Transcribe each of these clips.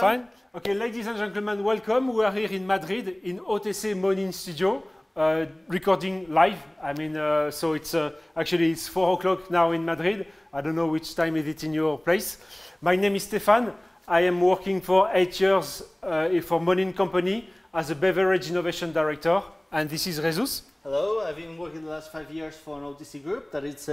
Fine. Okay, ladies and gentlemen, welcome. We are here in Madrid in OTC Monin Studio, uh, recording live. I mean, uh, so it's uh, actually it's four o'clock now in Madrid. I don't know which time is it in your place. My name is Stefan. I am working for eight years uh, for Monin Company as a beverage innovation director, and this is Jesus. Hello, I've been working the last five years for an OTC group that is uh,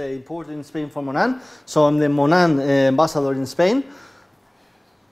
important in Spain for Monin. So I'm the Monin uh, ambassador in Spain.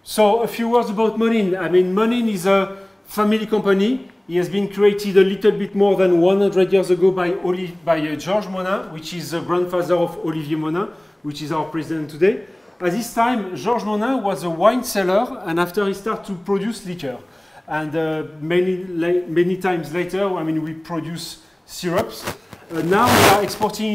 So a few words about Monin. I mean, Monin is a family company. It has been created a little bit more than 100 years ago by, Oli- by uh, Monin, which is the grandfather of Olivier Monin, which is our president today. At this time, Georges Monin was a wine seller, and after he started to produce liquor. And uh, many, many times later, I mean, we produce syrups. Uh, now we are exporting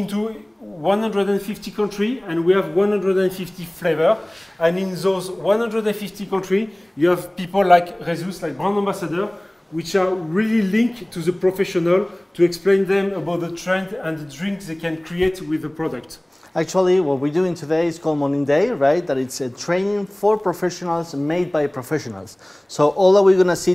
into 150 countries and we have 150 flavor. And in those 150 countries, you have people like Jesus, like brand ambassador, which are really linked to the professional to explain them about the trend and the drinks they can create with the product. Actually, what we're doing today is called Monin Day, right? That it's a training for professionals made by professionals. So all that we're gonna see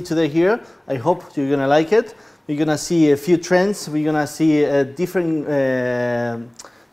today here, I hope you're gonna like it. We're gonna see a few trends. We're gonna see uh, different uh,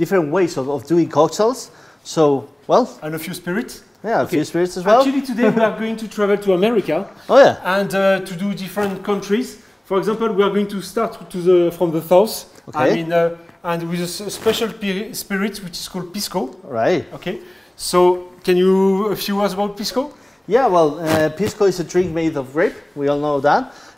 different ways of, of doing cocktails. So, well, And a few spirits. yeah, a Okay. few spirits as well. Actually, today we are going to travel to America. oh yeah, and uh, to do different countries. For example, we are going to start to the, from the south. Okay. I mean, uh, and with a special spirit which is called pisco. right. Okay. So, can you a few words about pisco? Yeah, well, uh, pisco is a drink made of grape. We all know that,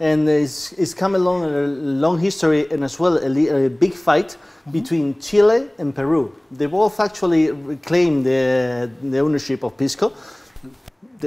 and it's, it's come along a long history and as well a, a big fight between Chile and Peru. They both actually claim the, the ownership of pisco.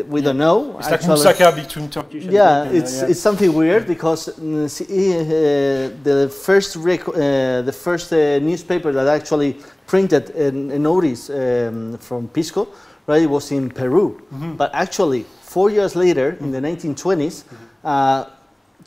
We don't know. It's like moussaka between Turkish and Yeah, American, uh, it's, yeah. it's something weird because mm, uh, the first rec- uh, the first uh, newspaper that actually printed a, notice um, from Pisco, right, was in Peru. Mm-hmm. But actually, four years later, in the 1920s, uh,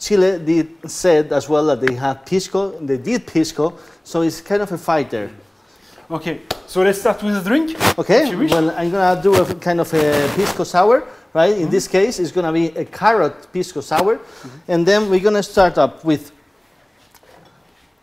Chile did said as well that they have Pisco, they did Pisco, so it's kind of a fight there. Okay, so let's start with the drink. Okay, If you wish. well, I'm gonna do a kind of a pisco sour, right? In this case, it's gonna be a carrot pisco sour, and then we're gonna start up with.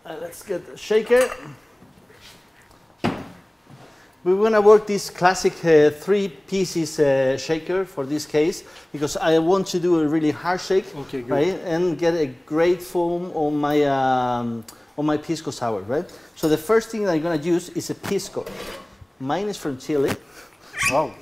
Uh, let's get a shaker. We're gonna work this classic uh, three pieces uh, shaker for this case because I want to do a really hard shake, Okay, right, and get a great foam on my um, on my pisco sour, right? So the first thing that I'm gonna use is a pisco. Mine is from Chile. Wow,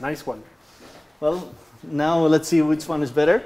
nice one. Well, now let's see which one is better.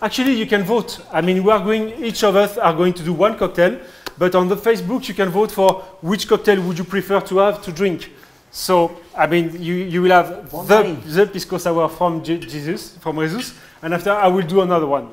Actually, you can vote. I mean, we are going. Each of us are going to do one cocktail, but on the Facebook you can vote for which cocktail would you prefer to have to drink. So, I mean, you, you will have the, the pisco sour from Je- Jesus, from Jesus, and after I will do another one.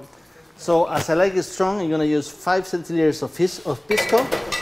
So as I like it strong, I'm gonna use five centiliters of, his, of pisco.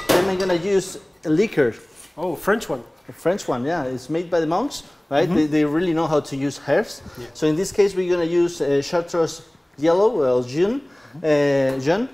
Then I'm gonna use a liquor, Oh, French one. a French one. Yeah, it's made by the monks, right? They, they really know how to use herbs. So in this case, we're gonna use uh, Chartreuse yellow, well, jaune, uh, jaune.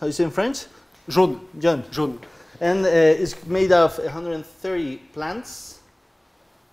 How you say in French? Jaune. Jaune. Jaune. And uh, it's made of 130 plants.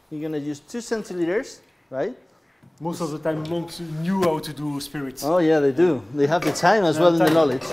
You're gonna use two centiliters, right? Most of the time, monks knew how to do spirits. Oh yeah, they do. They have the time as well and the knowledge.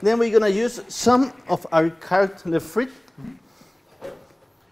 Then we're gonna use some of our carte de fruit.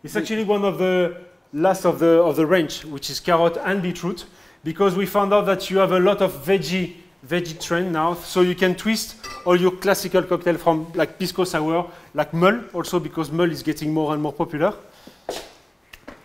It's actually one of the last of the of the range, which is carrot and beetroot, because we found out that you have a lot of veggie veggie trend now, so you can twist all your classical cocktail from like pisco sour, like mull also because mull is getting more and more popular.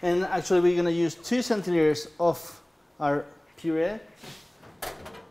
And actually we're gonna use two centiliters of our puree.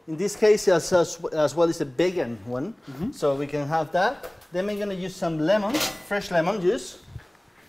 In this case, as, as, as well as a vegan one, mm-hmm. so we can have that. Then we're gonna use some lemon, fresh lemon juice.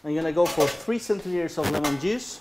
I'm gonna go for three centiliters of lemon juice.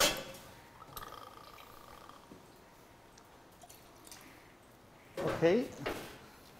Okay,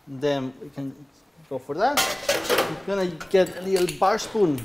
then we can go for that. I'm gonna get a little bar spoon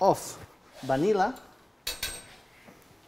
of vanilla.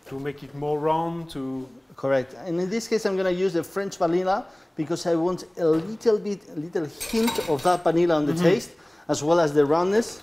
To make it more round, to Correct. And in this case, I'm going to use the French vanilla because I want a little bit, a little hint of that vanilla on the mm-hmm. taste, as well as the roundness.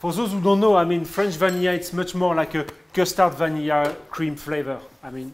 For those who don't know, I mean, French vanilla, it's much more like a custard vanilla cream flavor. I mean,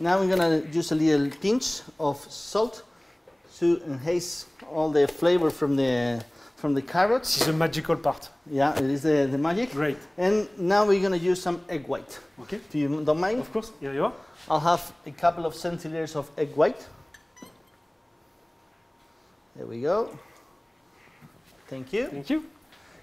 Now we're gonna use a little pinch of salt to enhance all the flavor from the from the carrots. this is a magical part. Yeah, it is the, the magic. Great. And now we're gonna use some egg white. Okay. If you don't mind, Of course. Here you are. I'll have a couple of centiliters of egg white. There we go. Thank you. Thank you.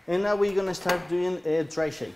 And now we're gonna start doing a dry shake.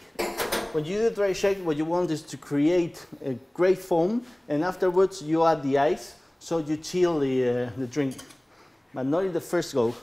When you do dry shake, what you want is to create a great foam, and afterwards you add the ice, so you chill the, uh, the drink, but not in the first go.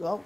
Go.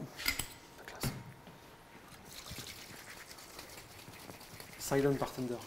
Silent bartender.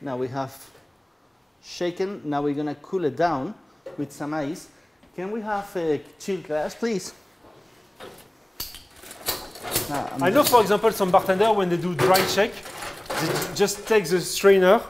Now we have shaken. Now we're gonna cool it down with some ice. Can we have uh, a chill glass, please? I'm know, for example, some bartender when they do dry shake, they just take the strainer,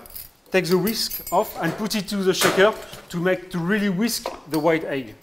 take the whisk off, and put it to the shaker to make to really whisk the white egg.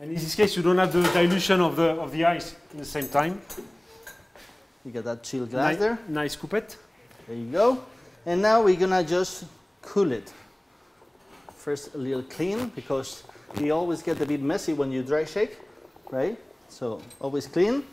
And in this case, you don't have the dilution of the of the ice in the same time. You got that chill glass there. Nice coupette. There you go. And now we're gonna just cool it. First a little clean because we always get a bit messy when you dry shake, right? So always clean.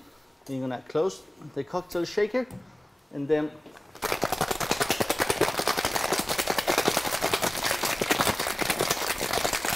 You're gonna close the cocktail shaker and then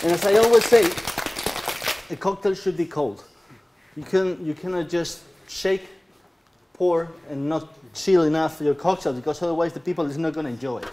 And as I always say, a cocktail should be cold. You can you cannot just shake pour and not chill enough your cocktail because otherwise the people is not going to enjoy it.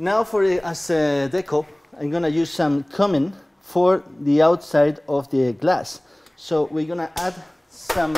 Now for the, as a deco, I'm going to use some cumin for the outside of the glass. So we're going to add some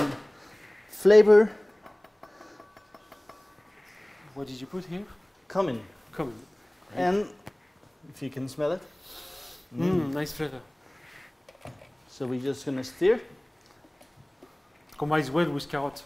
flavor What did you put here? cumin. Come. And if you can smell it. Mm, nice flavor. So we're just going to stir. Combines well with carrot.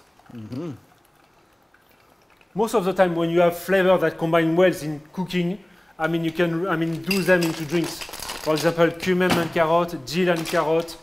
Most of the time, when you have flavor that combine well in cooking, I mean, you can, I mean, do them into drinks. For example, cumin and carrot, dill and carrot,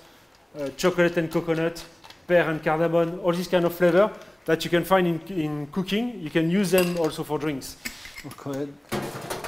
uh, chocolate and coconut, pear and cardamom, all this kind of flavor that you can find in, in cooking. You can use them also for drinks. Okay.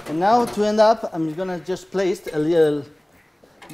And now to end up, I'm to just place a little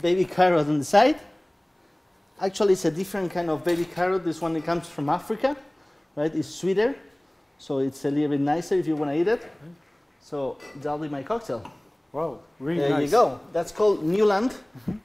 baby carrot on the side. Actually, it's a different kind of baby carrot. This one it comes from Africa, right? It's sweeter, so it's a little bit nicer if you want to eat it. So that'll be my cocktail. Wow, really there nice. you go. That's called Newland,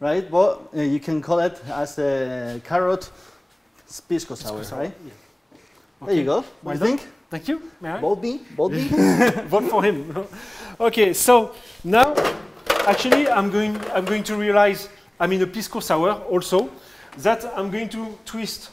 right? But uh, you can call it as a carrot pisco sour, right? yeah. There you go. What Well do you think? Thank you. Bold me, bold me. vote for him. okay, so now actually I'm going I'm going to realize I'm in a pisco sour also that I'm going to twist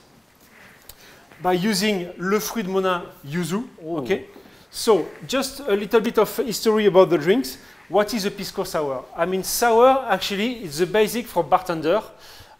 by using Le Fruit de Monin Yuzu. Okay, so just a little bit of history about the drinks. What is a pisco sour? I mean, sour actually is the basic for bartender.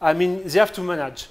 I mean, they have to manage.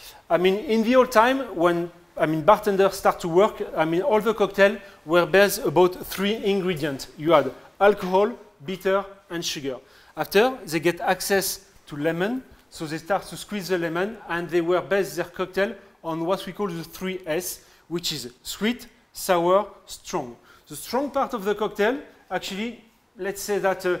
I mean, in the old time when I mean bartenders start to work, I mean all the cocktails were based about three ingredients. You had alcohol, bitter, and sugar. After they get access to lemon, so they start to squeeze the lemon, and they were based their cocktail on what we call the three S, which is sweet, sour, strong. The strong part of the cocktail, actually, let's say that uh,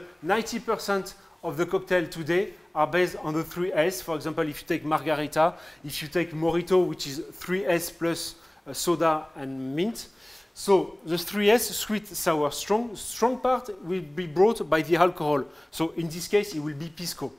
90% of the cocktail today are based on the three S. For example, if you take margarita, if you take mojito, which is 3S plus uh, soda and mint. So the 3S, sweet, sour, strong. Strong part will be brought by the alcohol. So in this case, it will be pisco.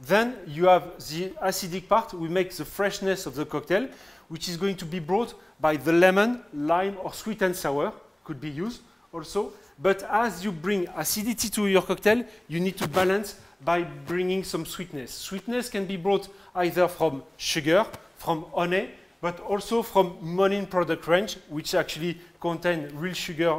Then you have the acidic part. We make the freshness of the cocktail, which is going to be brought by the lemon, lime, or sweet and sour. Could be used also. But as you bring acidity to your cocktail, you need to balance by bringing some sweetness. Sweetness can be brought either from sugar, from honey, but also from Monin product range, which actually contain real sugar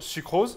sucrose.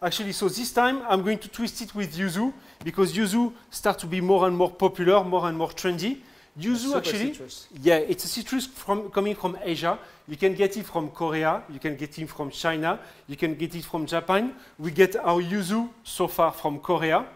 Actually, so this time I'm going to twist it with yuzu because yuzu start to be more and more popular, more and more trendy. Yuzu Super actually, citrus. yeah, it's a citrus from, coming from Asia. You can get it from Korea, you can get it from China, you can get it from Japan. We get our yuzu so far from Korea,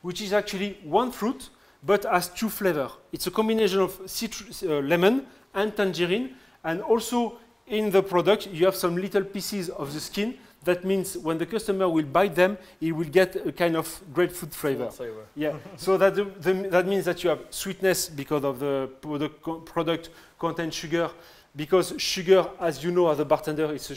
which is actually one fruit but has two flavors. It's a combination of citrus, uh, lemon and tangerine, and also in the product you have some little pieces of the skin. That means when the customer will buy them, he will get a kind of grapefruit flavor. flavor. Yeah, so that, the, the, that means that you have sweetness because of the product, co- product content sugar. Because sugar, as you know, as a bartender, is a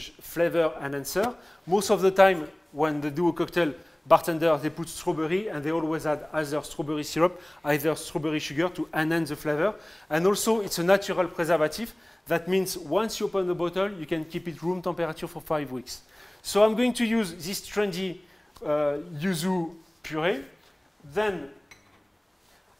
flavor enhancer. Most of the time, when they do a cocktail, bartender they put strawberry and they always add either strawberry syrup, either strawberry sugar to enhance the flavor. And also, it's a natural preservative. That means once you open the bottle, you can keep it room temperature for five weeks. So I'm going to use this trendy uh, yuzu puree. Then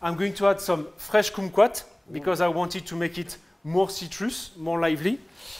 I'm going to add some fresh kumquat because I wanted to make it more citrus, more lively.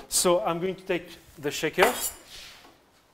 So I'm going to take the shaker.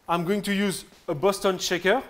I'm going to use a Boston shaker,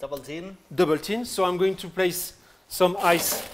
Double tin. double tin. So I'm going to place some ice.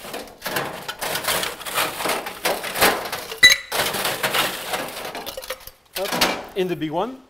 Up in the big one.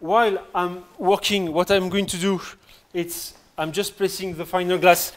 While I'm working, what I'm going to do, it's I'm just placing the final glass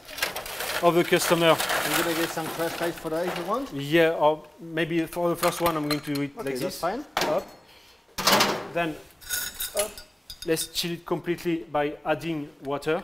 of the customer I'm gonna get some crushed ice for that if you want. Yeah, or maybe for the first one, I'm going to do it Okay, like this. fine. Up. Then, up. Let's chill it completely by adding water.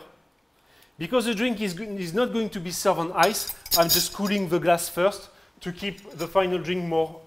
Because the drink is, is not going to be served on ice, I'm just cooling the glass first to keep the final drink more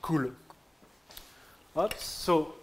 cool. Up. So,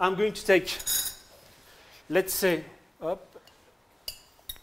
I'm going to take, let's say, up,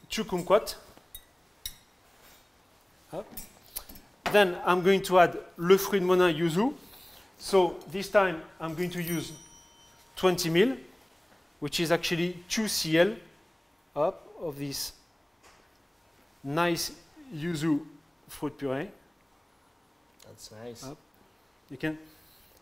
two kumquat. Up. Then I'm going to add le fruit de monin yuzu. So this time I'm going to use 20 ml, which is actually 2 cl up of this nice yuzu fruit puree. That's nice. Up. You can,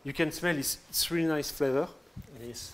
you can smell it's, it's really nice flavor. It is.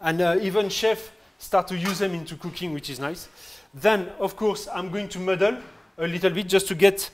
And uh, even chefs start to use them into cooking, which is nice. Then, of course, I'm going to muddle a little bit just to get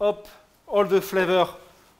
up all the flavor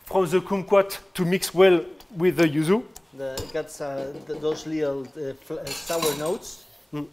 from the kumquat to mix well with the yuzu. The, it got uh, th- those little uh, uh, sour notes. Mm.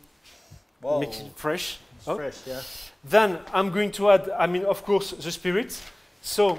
Wow. Make it fresh. Oh. fresh, yeah. Then I'm going to add, I mean, of course, the spirits. So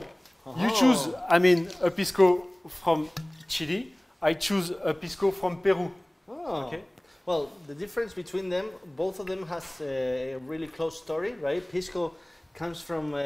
you choose, I mean, a pisco from Chile. I choose a pisco from Peru. Oh. Okay. Well, the difference between them, both of them has a really close story, right? Pisco comes from uh,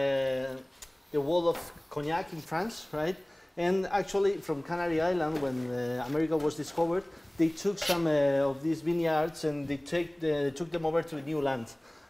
the wall of cognac in France, right? And actually, from Canary Island, when uh, America was discovered, they took some uh, of these vineyards and they, take the, they took them over to new land,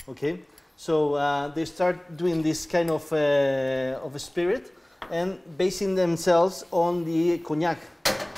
okay? So uh, they start doing this kind of, uh, of a spirit and basing themselves on the cognac,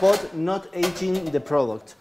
but not aging the product.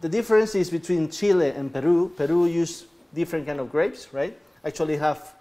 The difference is between Chile and Peru. Peru use different kind of grapes, right? Actually have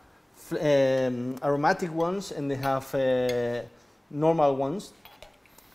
um, aromatic ones and they have uh, normal ones.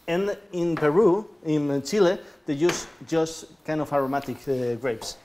And in Peru, in Chile, they use just kind of aromatic uh, grapes.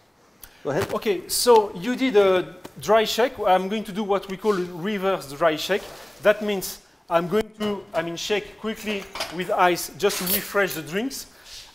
Go ahead. Okay, so you did a dry shake. I'm going to do what we call reverse dry shake. That means I'm going to, I mean, shake quickly with ice just to refresh the drinks.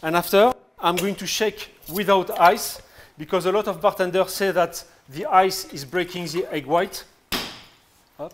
And after, I'm going to shake without ice because a lot of bartenders say that the ice is breaking the egg white.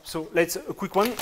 So let's, a quick one.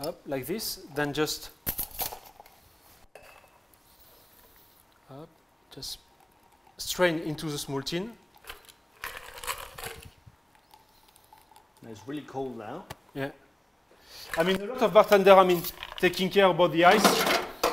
Up, like this. Then just up, just strain into the small tin. It's really cold now. Yeah. I mean, a lot of bartender, I mean, taking care about the ice.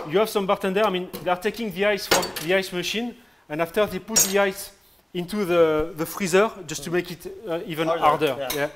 You have some bartender, I mean, they are taking the ice from the ice machine, and after they put the ice into the, the freezer just to make it uh, even Harder, harder. yeah.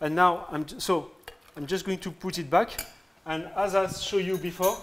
And now, I'm so I'm just going to put it back, and as I showed you before,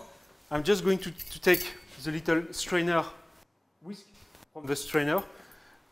I'm just going to, to take the little strainer whisk from the strainer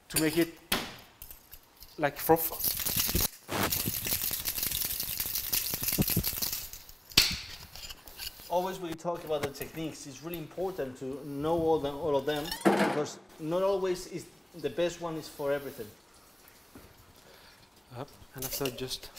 to make it like froth. Always when you talk about the techniques, it's really important to know all, the, all of them because not always is the best one is for everything. Up, and after just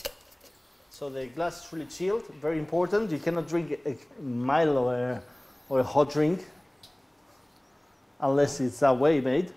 So the glass is really chilled, very important. You cannot drink a mild or a, or a hot drink unless it's that way made.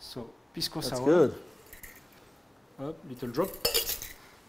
So pisco sour. That's good. Up, little drop.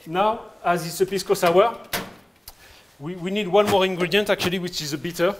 Now, as it's a pisco sour, we, we need one more ingredient actually, which is a bitter.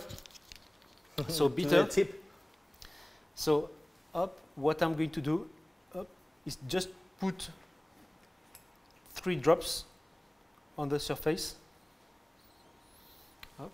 so Give me a bitter. tip. So up, what I'm going to do up is just put three drops on the surface. Up.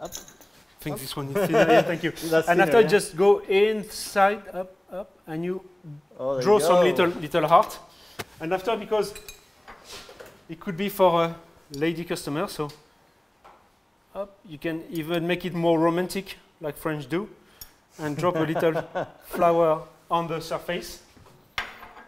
Up. I think this one is thinner. yeah, thank you. That's and thinner, after yeah. just go inside, up, up, and you Oh, draw you some little little heart. And after, because it could be for a lady customer, so up, you can even make it more romantic, like French do, and drop a little flower on the surface.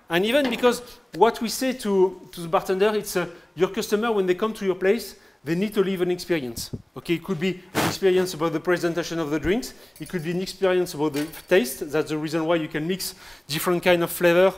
And even because what we say to, to the bartender, it's uh, your customer, when they come to your place, they need to live an experience. Okay, it could be an experience about the presentation of the drinks. It could be an experience about the taste. That's the reason why you can mix different kind of flavor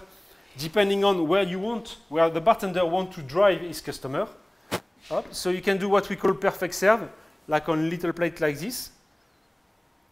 depending on where you want, where the bartender want to drive his customer. Up. So you can do what we call perfect serve, like on little plate like this.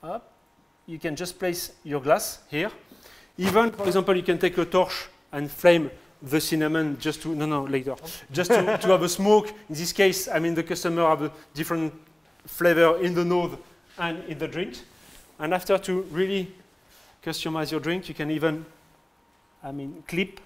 Up. You can just place your glass here. Even, for example, you can take a torch and flame the cinnamon just to, no, no, later, just to, to have a smoke. In this case, I mean, the customer have a different flavor in the nose and in the drink. And after to really customize your drink, you can even, I mean, clip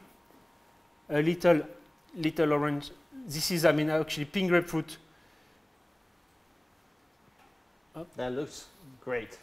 a little, little orange. This is, I mean, actually pink grapefruit. That looks great.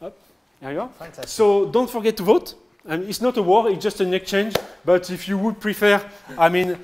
There you are. Fantastic. So don't forget to vote. And it's not a war, it's just an exchange. But if you would prefer, I mean,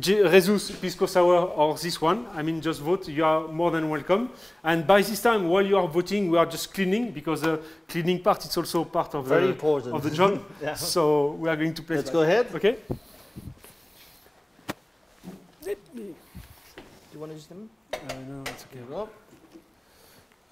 J- Jesus Pisco Sour or this one, I mean, just vote. You are more than welcome. And by this time, while you are voting, we are just cleaning because the cleaning part is also part of Very the important. of the job. yeah. So we are going to place. Let's that. go ahead. Okay. Do you want to use them? Uh, no, it's okay. you go.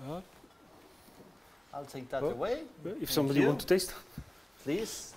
Uh, I'll take that Oh. away, if somebody wants to taste. Please.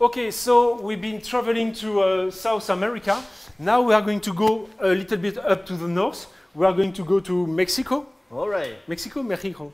Okay, so we've been traveling to uh, South America. Now we are going to go a little bit up to the north. We are going to go to Mexico. All right. Mexico, Mexico,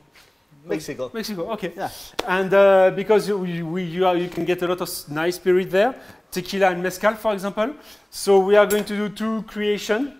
Mexico. Mexico. Okay. Yeah. And uh, because you, you, we- you, are, you can get a lot of nice spirit there, tequila and mezcal, for example. So we are going to do two creation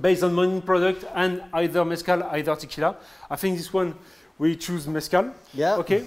based on Monin product and either mezcal, either tequila. I think this one we choose mezcal. Yeah. Okay.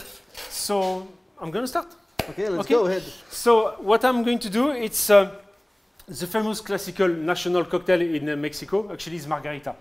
So I'm going to start. Okay, let's Okay. go ahead. So what I'm going to do, it's uh, the famous classical national cocktail in uh, Mexico. Actually, is margarita.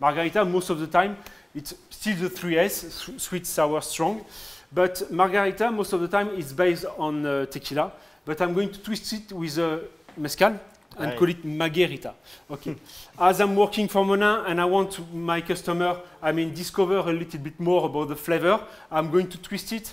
Margarita, most of the time, it's still the three S, s- sweet, sour, strong. But margarita, most of the time, is based on uh, tequila. But I'm going to twist it with uh, mezcal and Right. call it margarita. Okay. As I'm working for Monin and I want my customer, I mean, discover a little bit more about the flavor, I'm going to twist it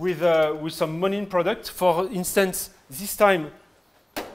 with, uh, with some Monin product. For instance, this time,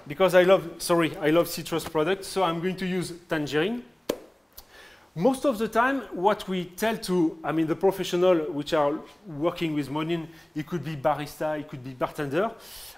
because I love, sorry, I love citrus products, so I'm going to use tangerine. Most of the time, what we tell to, I mean, the professional which are working with Monin, it could be barista, it could be bartender.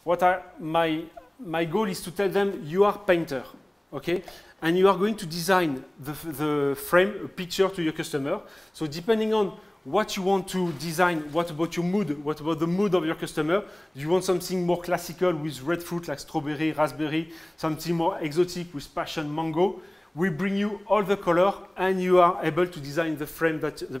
What are my my goal is to tell them you are painter, okay, and you are going to design the, the frame, a picture to your customer. So depending on what you want to design, what about your mood, what about the mood of your customer? Do you want something more classical with red fruit like strawberry, raspberry, something more exotic with passion, mango? We bring you all the color and you are able to design the frame, that, the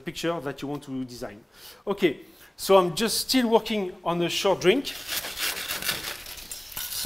picture that you want to design. Okay, so I'm just still working on a short drink.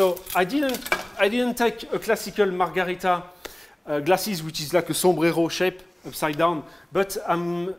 So I didn't, I didn't take a classical margarita uh, glasses, which is like a sombrero shape upside down, but um,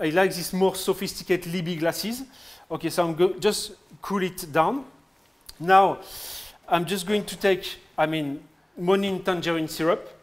I like this more sophisticated Libbey glasses. Okay, so I'm just cool it down. Now, I'm just going to take, I mean, Monin tangerine syrup.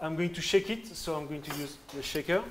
I'm going to shake it, so I'm going to use the shaker.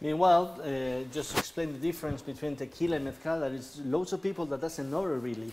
Meanwhile, uh, just explain the difference between tequila and mezcal. There is loads of people that doesn't know really.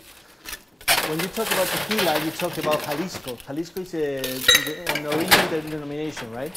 When you talk about tequila, you talk about Jalisco. Jalisco is a, the- an origin denomination, right?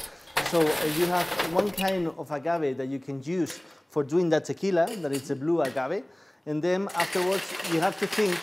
So uh, you have one kind of agave that you can use for doing that tequila, that is a blue agave, and then afterwards you have to think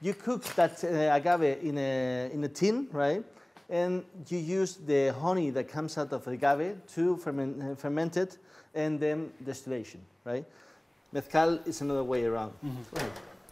you cook that uh, agave in a, in a tin, right? And you use the honey that comes out of the agave to ferment, ferment it and then distillation, right? Mezcal is another way around.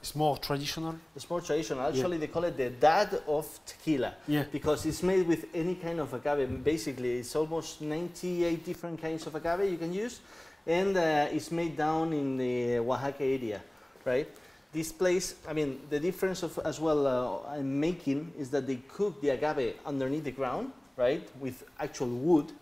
It's more traditional. It's more traditional. Actually, they call it the dad of tequila Yeah. because it's made with any kind of agave. Basically, it's almost 98 different kinds of agave you can use, and uh, it's made down in the Oaxaca area, right? This place, I mean, the difference of as well uh, in making is that they cook the agave underneath the ground, right, with actual wood,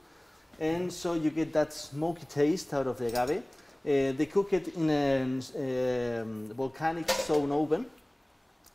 and so you get that smoky taste out of the agave. Uh, they cook it in a um, volcanic stone oven,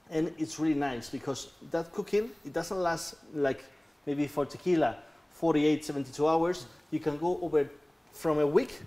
and it's really nice because that cooking it doesn't last like maybe for tequila 48 72 hours. You can go over from a week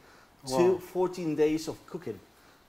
to 14 days of cooking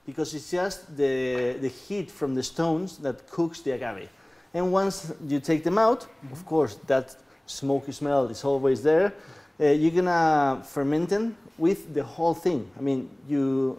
because it's just the the heat from the stones that cooks the agave. And once you take them out of course that smoky smell is always there. Uh, you're gonna ferment them with the whole thing. I mean you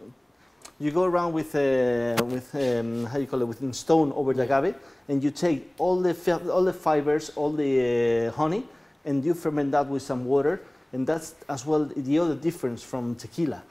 you go around with uh, with um, how you call it with stone over the agave, and you take all the all the fibers, all the uh, honey, and you ferment that with some water, and that's as well the other difference from tequila.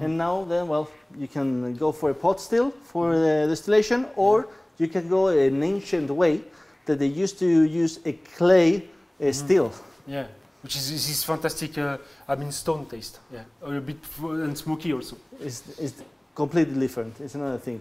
And now then, well, you can go for a pot still for uh, distillation, or you can go an ancient way that they used to use a clay uh, still. Yeah. Which is this fantastic. Uh, I mean, stone taste. Yeah. A bit and smoky also. It's, it's completely different. It's another thing.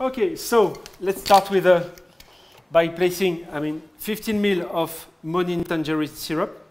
Okay, so let's start with uh, by placing, I mean, 15 ml of Monin tangerine syrup.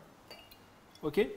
Okay.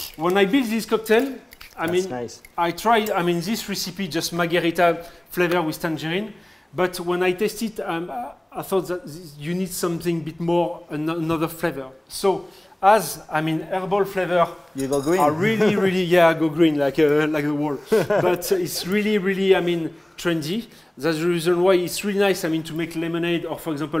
When I build this cocktail, I That's mean, nice. I tried, I mean, this recipe just margarita flavor with tangerine, but when I tasted, um, I- thought that you need something a bit more, an- another flavor. So, as I mean, herbal flavor You go green. are really, really, yeah, go green like a, like a wall. but uh, it's really, really, I mean, trendy. That's the reason why it's really nice, I mean, to make lemonade or, for example,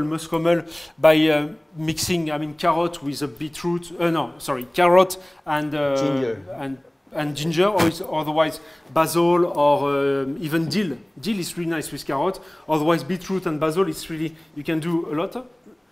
Moscow mule by uh, mixing, I mean, carrot with a beetroot, uh, no, sorry, carrot and uh, Ginger. and and ginger, or otherwise basil or um, even dill. Dill is really nice with carrot. Otherwise, beetroot and basil, it's really you can do a lot.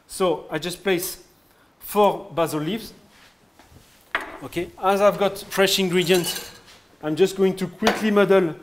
So I just place four basil leaves. Okay, as I've got fresh ingredients, I'm just going to quickly muddle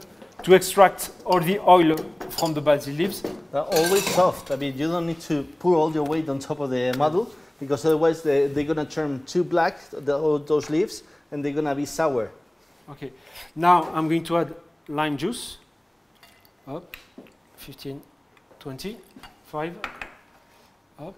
to extract all the oil from the basil leaves. They're always soft. I mean, you don't need to put all your weight on top of the model because otherwise they, they're gonna turn too black, the, all those leaves, and they're gonna be sour. Okay, now I'm going to add lime juice. Up, 15, 20, 5. Up.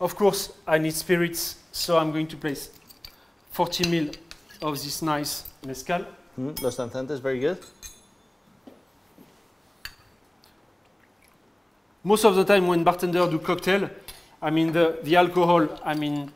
Of course, I need spirits, so I'm going to place 40 ml of this nice mezcal. Mm, Los Danzantes, very good. Most of the time when bartenders do cocktail, I mean the, the alcohol, I mean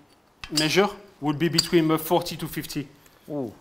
measure would be between uh, 40 to 50. Ooh.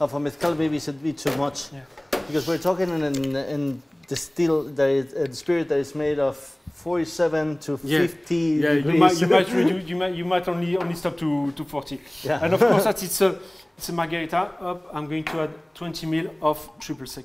Oh, for mezcal, maybe it's a bit too much Yeah. because we're talking in, in, in the still that is, uh, the spirit that is made of 47 to Yeah. 50 Yeah, you might, you might, reduce, you might, you might only, only stop to, to 40. yeah. And of course, that it's a, it's a margarita. Up, I'm going to add 20 ml of triple sec.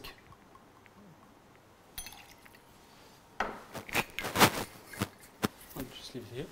I'll just leave it here.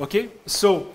Okay, so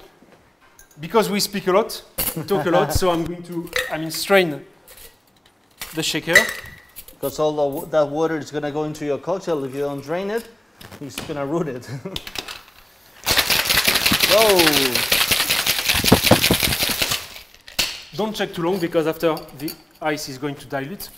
because we speak a lot, we talk a lot, so I'm going to, I mean, strain the shaker. Because all the, that water is gonna go into your cocktail if you don't drain it. It's gonna ruin it. Whoa! Don't check too long because after the ice is going to dilute.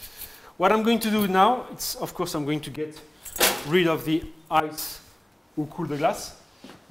What I'm going to do now, it's of course I'm going to get rid of the ice who cool the glass.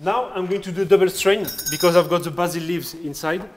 Now I'm going to do double strain because I've got the basil leaves inside.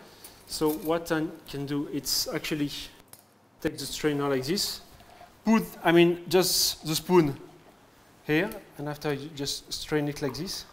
So what I can do, it's actually take the strainer like this. Put, I mean, just the spoon here, and after you just strain it like this.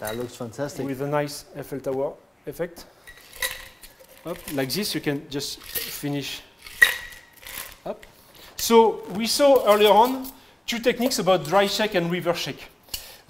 That looks fantastic. with a nice Eiffel Tower effect. Up, like this, you can just finish. So we saw earlier on two techniques about dry shake and reverse shake.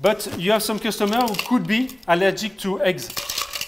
But you have some customer who could be allergic to eggs.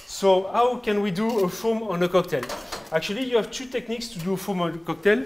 So how can we do a foam on a cocktail? Actually, you have two techniques to do a foam on a cocktail.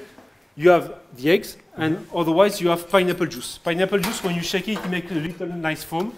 You have the eggs, and otherwise you have pineapple juice. Pineapple juice, when you shake it, it makes a little nice foam.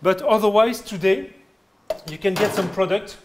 But otherwise, today, you can get some product,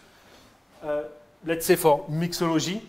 uh, let's say for mixology,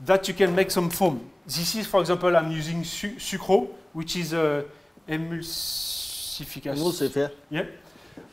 that you can make some foam. This is, for example, I'm using su sucro, which is a emulsification. Emulsive, yeah.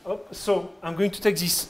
Oh, so I'm going to take this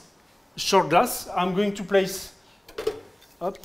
short glass. I'm going to place up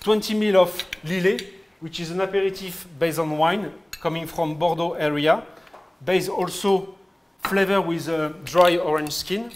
20 ml of Lillet, which is an aperitif based on wine coming from Bordeaux area, based also flavor with a dry orange skin.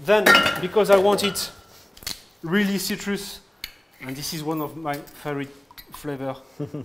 Then, because I want it really citrus, and this is one of my favorite flavor,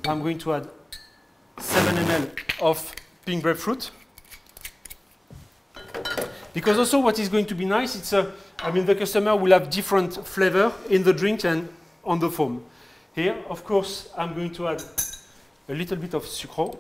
I'm going to add 7 ml of pink grapefruit. Because also what is going to be nice, it's a, I mean the customer will have different flavor in the drink and on the foam. Here, of course, I'm going to add a little bit of sucro.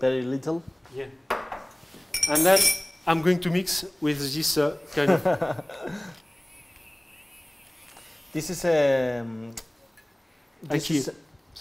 Very little. Yeah. And then I'm going to mix with this uh, kind of This is um, this IKEA. is-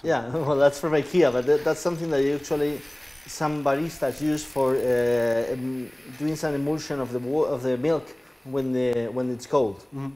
yeah, well, that's from IKEA, but that, that's something that actually some baristas use for uh, um, doing some emulsion of the of the milk when the when it's cold. Mhm.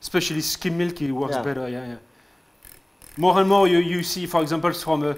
Especially skim milk, it works Yeah. better. Yeah, yeah. More and more, you, you see, for example, from a,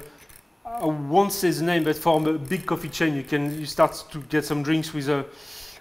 I won't say the name, but from a big coffee chain, you can you start to get some drinks with a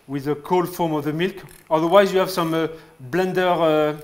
with a cold foam of the milk. Otherwise, you have some uh, blender. Uh,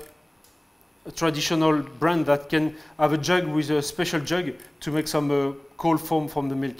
a traditional brand that can have a jug with a special jug to make some uh, cold foam from the milk.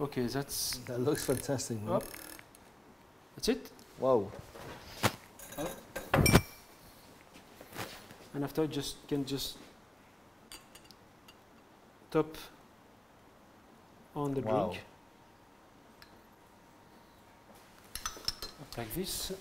Okay, that's That looks fantastic. Man. Up. that's it. Wow. and after just can just top on the Wow. drink Up like this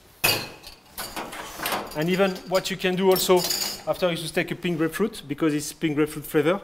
and even what you can do also after you to take a pink grapefruit because it's pink grapefruit flavor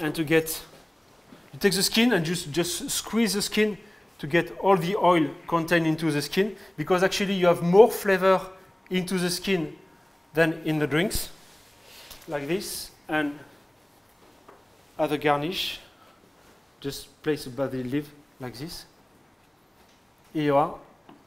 and to get you take the skin and just just squeeze the skin to get all the oil contained into the skin because actually you have more flavor into the skin than in the drinks, like this, and other garnish, just place a the leaf like this. Here you are,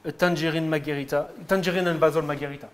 a tangerine margarita, tangerine and basil margarita.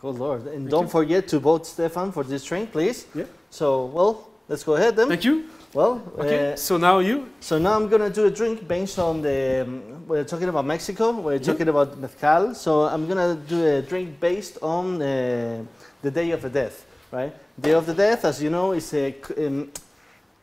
Good lord. And Thank don't you. forget to vote Stefan for this drink, please. Yeah. So, well, let's go ahead then. Thank you. Well, Okay, uh, so now you. so now I'm gonna do a drink based on the. Um, we're talking about Mexico. We're Yeah. talking about mezcal. So I'm gonna do a drink based on uh, the Day of the Death, right? Day of the Death, as you know, is a um,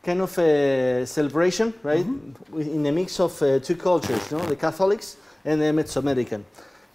kind of a celebration, right? With- In a mix of uh, two cultures, you know, the Catholics and the Mesoamerican.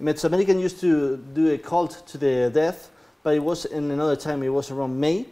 Mesoamerican used to do a cult to the death, but it was in another time. It was around May.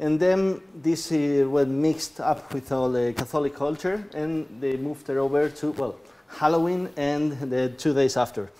And then this uh, was mixed up with all the Catholic culture, and they moved it over to well Halloween and the two days after.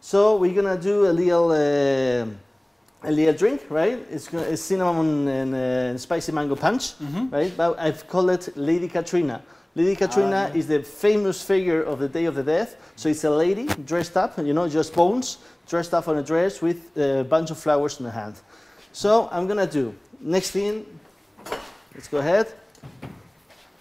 So we're gonna do a little uh, a little drink, right? It's, it's cinnamon and uh, spicy mango punch, right? But I've called it Lady Katrina. Lady Katrina ah, is the famous figure of the Day of the Death. So it's a lady dressed up, you know, just bones, dressed up on a dress with a bunch of flowers in the hand. So I'm gonna do next thing. Let's go ahead.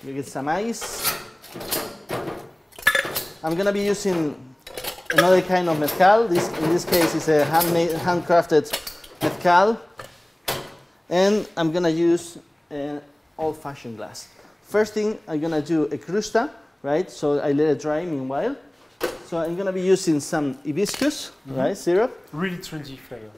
You get some ice. I'm gonna be using another kind of mezcal. This, in this case, is a handmade, handcrafted mezcal, and I'm gonna use an old-fashioned glass. First thing, I'm gonna do a crusta, right? So I let it dry meanwhile. So I'm gonna be using some hibiscus, right, syrup. Really trendy flavor.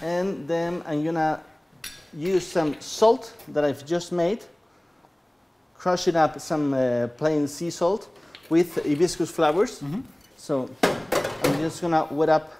And then I'm gonna use some salt that I've just made, crushing up some uh, plain sea salt with hibiscus flowers. So I'm just gonna wet up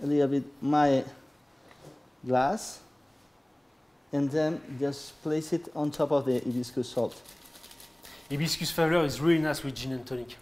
a little bit my glass and then just place it on top of the hibiscus salt. Hibiscus flavor is really nice with gin and tonic.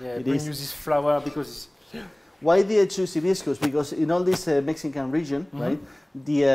Yeah, It bring is. you this flower because it's Why did I choose hibiscus? Because in all this uh, Mexican region, right, the uh,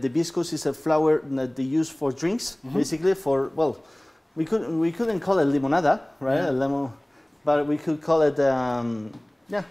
the hibiscus is a flower that they use for drinks, basically for well, we could we couldn't call it limonada, right? Yeah. A lemon, but we could call it um, yeah,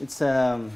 it's um,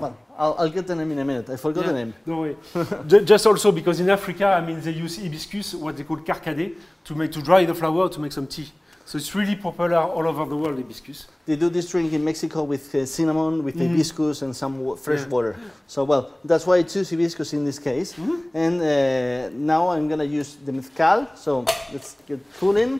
Well, I'll, I'll get the name in a minute. I forgot the Yeah. name. No way. Ju- Just also because in Africa, I mean, they use hibiscus, what they call carcade, to make to dry the flower to make some tea. So it's really popular all over the world, hibiscus. They do this drink in Mexico with uh, cinnamon, with Mhm. hibiscus, and some wa- fresh Yeah. water. So, well, that's why I choose hibiscus in this case. Mhm. And uh, now I'm gonna use the mezcal. So let's get full in.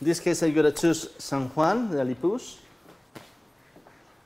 In this case, I'm gonna choose San Juan de Alipuz.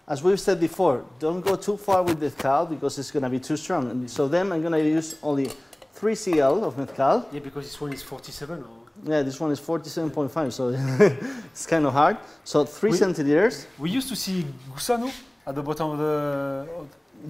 As we've said before, don't go too far with the cal because it's gonna be too strong. And so then I'm gonna use only 3 cl of mezcal. Yeah, because this one is 47 or. Yeah, this one is 47.5, so it's kind of hard. So 3 We- centiliters. We used to see gusano at the bottom of the.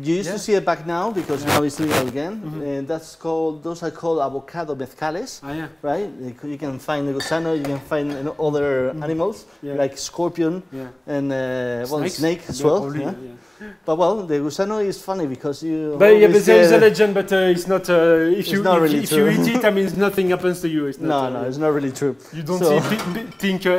You used Yeah. to see it back now because now it's legal again. Mhm. Uh, that's called, those are called abocado mezcales, Ah, yeah. right? You can find the gusano, you can find other Mhm. animals Yeah. like scorpion yeah. and uh, well, snake as Yeah, well. probably, yeah. yeah. But well, the gusano is funny because you. But, yeah, but there is a legend, but uh, it's not. Uh, if you not if, really if you eat it, I mean nothing happens to you. It's No, not, uh, no, it's not really true. You don't So- see pi- pi- pink uh,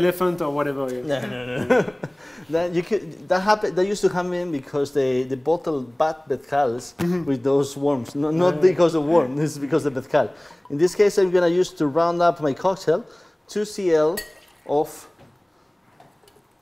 elephant or whatever. Yeah. No, no, no. That you could, that happened. That used to happen because they they bottled bad mezcals mm-hmm. with those worms. No, not because of worm. This is because of mezcal. In this case, I'm gonna use to round up my cocktail, two cl of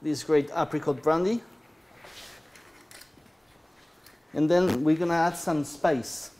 this great apricot brandy, and then we're gonna add some spice.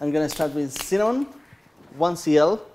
I'm gonna start with cinnamon, one cl.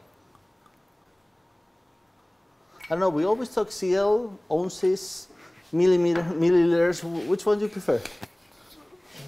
I don't know. We always talk cl, ounces, millimeter, milliliters. Which one do you prefer?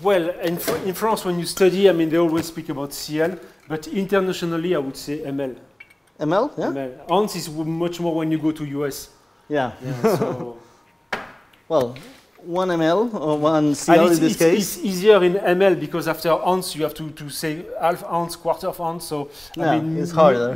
Well, in, Fr- in France, when you study, I mean, they always speak about CL, but internationally, I would say ML. ml? Yeah. ML. Ounce is much more when you go to US. Yeah. Yeah, so Well, one ml or one cl it's, in this it's, case. it's easier in ML because after ounce you have to, to say half ounce, quarter of ounce. So Yeah, I mean, it's harder.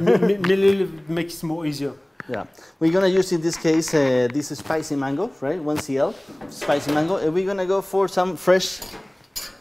makes it more easier. Yeah. We're gonna use in this case uh, this spicy mango, right? One cl, spicy mango, and we're gonna go for some fresh. Do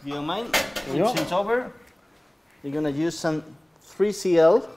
you don't mind? Yeah. Change over. We're gonna use some three cl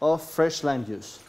of fresh lime juice.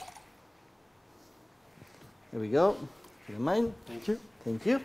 Here we go. Do you don't mind? Thank you. Thank you.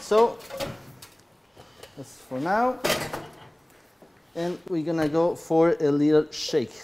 So that's for now. And we're gonna go for a little shake.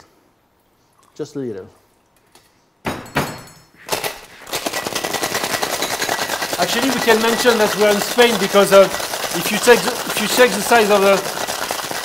Just a little. Actually, we can mention that we are in Spain because uh, if you check the, if you check the size of the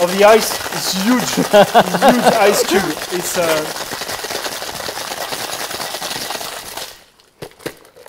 of the ice, it's huge, huge ice cube. It's uh,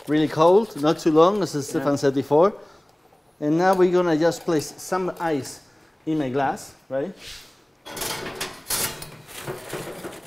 Really cold, not too long, as Stefan said before. And now we're gonna just place some ice in my glass, right?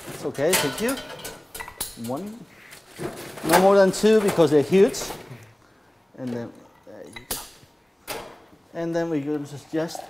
It's okay, thank you. One. No more than two because they're huge. And then, there you go. And then we're going to just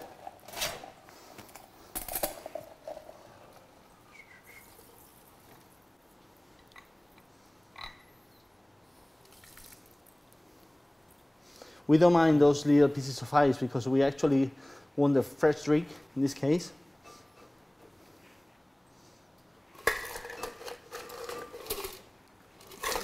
We don't mind those little pieces of ice because we actually want the fresh drink in this case.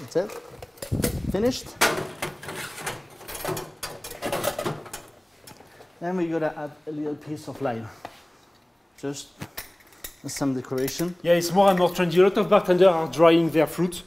That's it. Finished. Then we're gonna add a little piece of lime. Just some decoration. yeah, it's more and more trendy. A lot of bartenders are drying their fruit.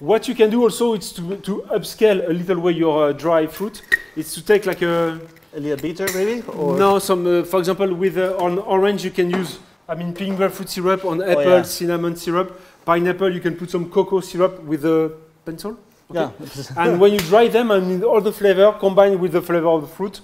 What you can do also is to to upscale a little way your uh, dry fruit. It's to take like a A little bitter maybe? Or no some uh, for example with uh, on orange you can use I mean pink grapefruit syrup on apple yeah. cinnamon syrup. Pineapple you can put some cocoa syrup with a pencil. Okay. Yeah. and when you dry them, I mean all the flavor combined with the flavor of the fruit,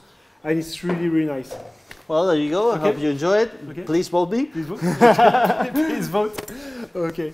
and it's really really nice. well, there you go. I hope you enjoy it. Okay. Please vote me. Please vote. Please vote. Okay.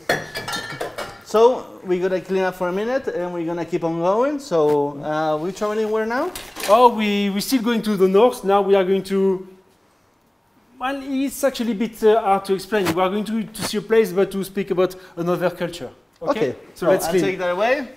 So we're gonna clean up for a minute and we're gonna keep on going. So uh, we're traveling where now? Oh, we we're still going to the north. Now we are going to. Well, it's actually a bit uh, hard to explain. We are going to, to see a place, but to speak about another culture. Okay. So let's I'll clean. take that away.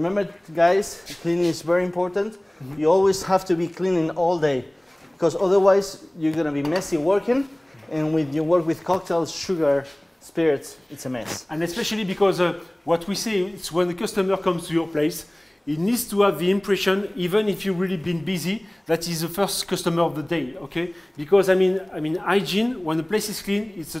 Remember, guys, cleaning is very important. Mm-hmm. You always have to be cleaning all day, because otherwise you're gonna be messy working, and when you work with cocktails, sugar, spirits, it's a mess. And especially because uh, what we see is when the customer comes to your place, he needs to have the impression, even if you've really been busy, that he's the first customer of the day, okay? Because I mean, I mean, hygiene, when the place is clean, it's a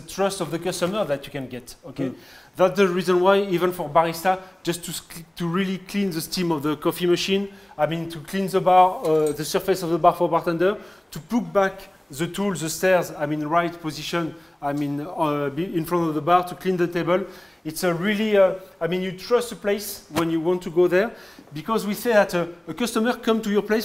trust of the customer that you can get, okay? Mm. That's the reason why, even for barista, just to, to really clean the steam of the coffee machine, I mean, to clean the bar, uh, the surface of the bar for bartender, to put back the tools, the stairs, I mean, right position, I mean, uh, in front of the bar to clean the table. It's a really, uh, I mean, you trust a place when you want to go there because we say that uh, a customer come to your place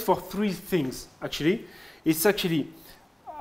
for three things, actually. It's actually,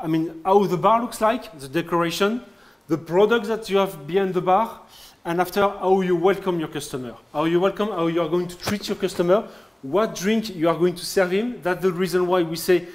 I mean, how the bar looks like, the decoration, the products that you have behind the bar, and after how you welcome your customer. How you welcome, how you are going to treat your customer, what drink you are going to serve him. That's the reason why we say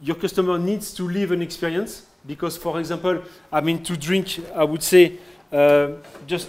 your customer needs to live an experience. Because, for example, I mean, to drink, I would say uh, just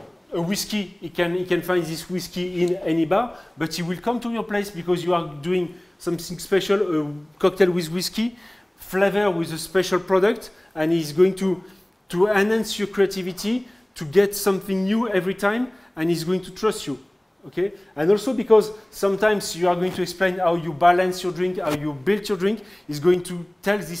a whiskey, he can, he can find this whiskey in any bar, but he will come to your place because you are doing something special, a cocktail with whiskey, flavor with a special product, and he's going to, to enhance your creativity, to get something new every time, and he's going to trust you. Okay? And also because sometimes you are going to explain how you balance your drink, how you build your drink, he's going to tell this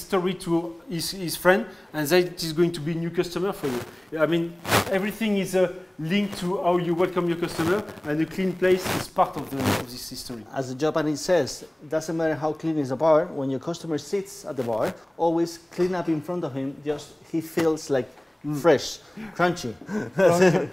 story to his, his friend, and that is going to be a new customer for you. I mean, everything is uh, linked to how you welcome your customer, and a clean place is part of, the, of this history. As the Japanese says, doesn't matter how clean is a bar, when your customer sits at the bar, always clean up in front of him, just he feels like Mm. fresh, crunchy.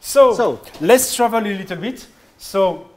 So, So- let's travel a little bit. So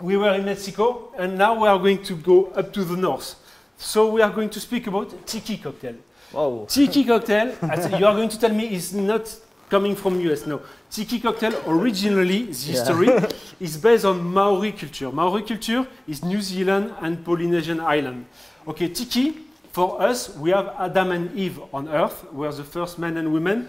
we were in Mexico, and now we are going to go up to the north. So we are going to speak about tiki cocktail. Whoa. Tiki cocktail, as you are going to tell me, is not coming from US. No, tiki cocktail originally the Yeah. history is based on Maori culture. Maori culture is New Zealand and Polynesian island. Okay, tiki for us we have Adam and Eve on Earth, were the first men and women.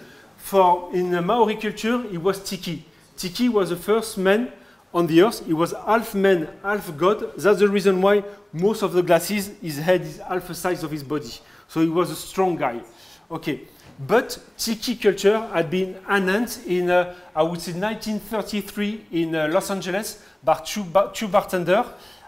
For in the Maori culture, it was tiki. Tiki was the first man on the earth. He was half man, half god. That's the reason why most of the glasses, his head is half the size of his body. So he was a strong guy. Okay. But tiki culture had been enhanced in, uh, I would say, 1933 in uh, Los Angeles by two, two bartenders.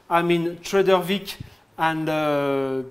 I mean, Trader Vic and uh,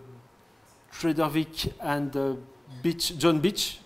Trader Vic and uh, Beach, John Beach.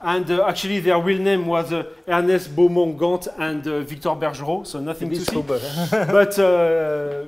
And uh, actually, their real name was uh, Ernest Beaumont Gantt and Victor Bergeron, so nothing to see. but uh,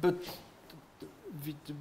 but Beach-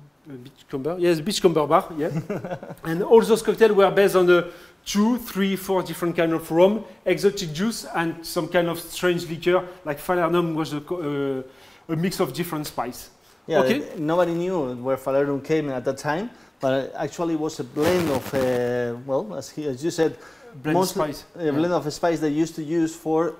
Beachcomber, yes, Beachcomber bar, yeah. and all those cocktails were based on the two, three, four different kind of rum, exotic juice, and some kind of strange liquor, like Falernum was a, uh, a mix of different spice. Yeah, Okay. nobody knew where Falernum came in at that time, but actually it was a blend of, uh, well, as, he, as you said, Blend Mostly- spice. a blend of a spice they used to use for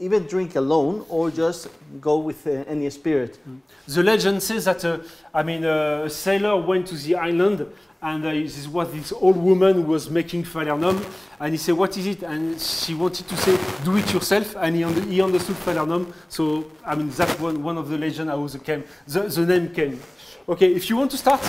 even drink alone or just go with uh, any spirit. The legend says that, uh, I mean, uh, a sailor went to the island and uh, this was this old woman who was making falernum and he said, what is it? And she wanted to say, do it yourself and he, under, he understood falernum. So, I mean, that's one, one of the legend how the, came, the, the name came. Okay, if you want to start.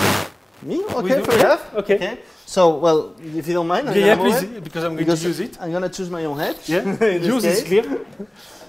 Me? Okay, fair enough. Okay. Okay. So, well, if you don't mind, I'm Yeah, yeah, please, it, because I'm going because to use it. I'm gonna choose my own head. Yeah, yours is clear.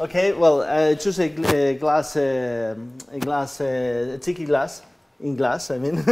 Okay, well, I choose a, gl- a glass, uh, a glass, uh, a tiki glass, in glass, I mean,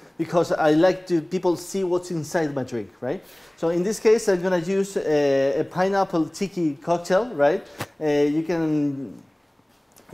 because I like to people see what's inside my drink, right? So in this case, I'm gonna use a, a pineapple tiki cocktail, right? Uh, you can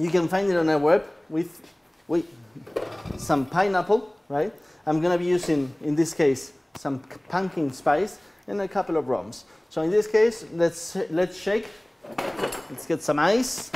you can find it on our web with wait some pineapple, right? I'm gonna be using in this case some pumpkin spice and a couple of rums. So in this case, let's let's shake. Let's get some ice.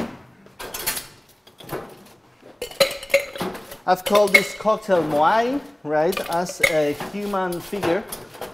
I've called this cocktail Moai, right, as a human figure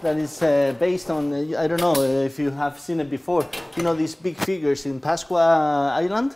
that is uh, based on, uh, I don't know if you have seen it before, you know these big figures in Pascua Island?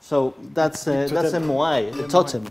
So that's, uh, that's a. Moai, a totem.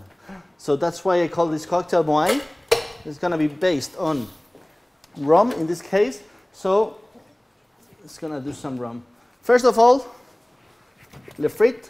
So that's why I call this cocktail Moai. It's gonna be based on rum in this case. So it's gonna do some rum. First of all, Le Fruit,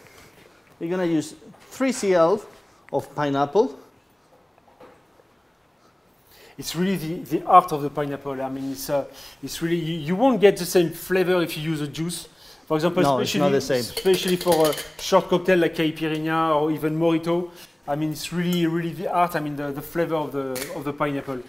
we're gonna use 3 cl of pineapple. It's really the, the art of the pineapple. I mean, it's, uh, it's really, you, you won't get the same flavor if you use a juice. For example, No, it's especially, not the same. especially for a short cocktail like caipirinha or even mojito. I mean, it's really, really the art. I mean, the, the flavor of the, of the pineapple.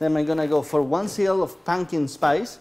Then I'm gonna go for 1 cl of pumpkin spice.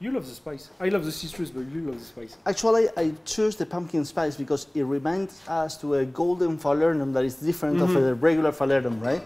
You love the spice. I love the citrus, but you love the spice. Actually, I choose the pumpkin spice because it reminds us to a golden falernum that is different of Mhm. a regular falernum, right?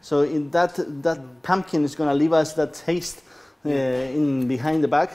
So in that that pumpkin is gonna leave us that taste uh, in behind the back.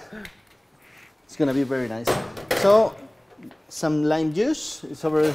It's gonna be very nice. So some lime juice. It's over.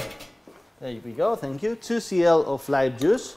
There we go. Thank you. Two cl of lime juice,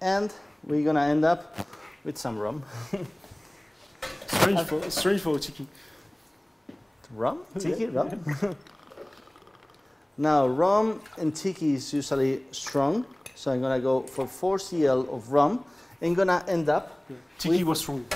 and we're gonna end up with some rum. Strange for, strange for a tiki. Rum? Tiki? Rum? now, rum and tiki is usually strong, so I'm gonna go for 4 cl of rum. I'm gonna end up, Tiki was strong.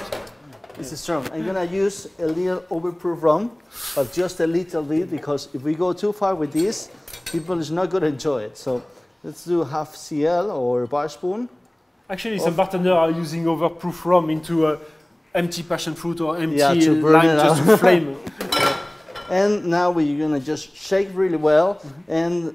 it's strong. I'm gonna use a little overproof rum, but just a little bit because if we go too far with this, people is not gonna enjoy it. So let's do half cl or a bar spoon. Actually, some bartenders are using overproof rum into a empty passion fruit or empty Yeah, lime it just to flame. And now we're gonna just shake really well and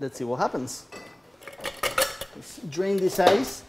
let's see what happens. Let's drain this ice,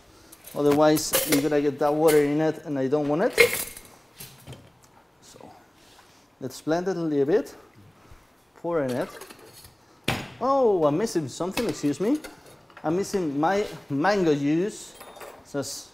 otherwise you're gonna get that water in it and I don't want it. So let's blend it a little bit, pour in it. Oh, I'm missing something, excuse me. I'm missing my mango juice. So s-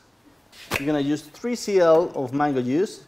you're gonna use 3 cl of mango juice.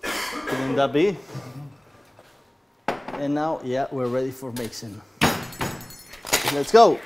Couldn't that be? And now, yeah, we're ready for mixing. Let's go.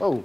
Oh.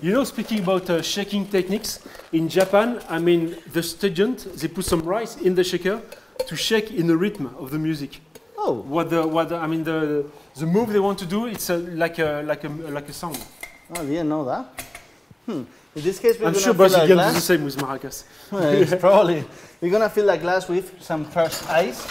You know, speaking about uh, shaking techniques, in Japan, I mean, the student, they put some rice in the shaker to shake in the rhythm of the music. Oh, What the, what the, I mean, the, the move they want to do, it's a, like, a, like, a, like a song. I didn't know that. Hmm. In this case, we're I'm sure Brazilians do the same with maracas. It's probably. We're gonna fill that glass with some crushed ice.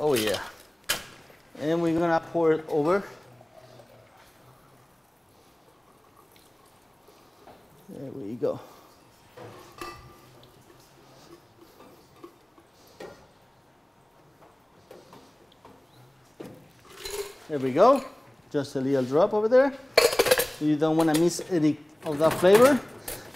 Oh yeah. And pour it over. There we go. There we go. Just a little drop over there. You don't want to miss any of that flavor.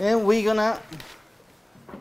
And we're gonna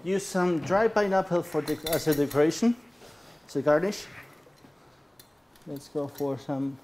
use some dry pineapple for the, as a decoration, as a garnish. Let's go for some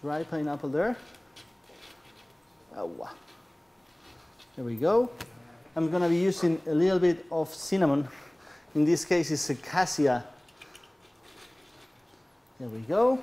dry pineapple there. Oh, there we go. I'm gonna be using a little bit of cinnamon. In this case, it's a cassia. There we go.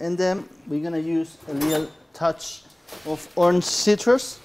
And then we're gonna use a little touch of orange citrus.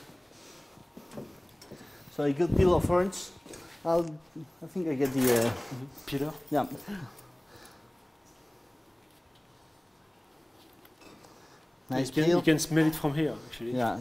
So a good peel of orange. I'll, I think I get the, uh, Peter? yeah. Nice you, can, peel. you can smell it from here, actually. Yeah,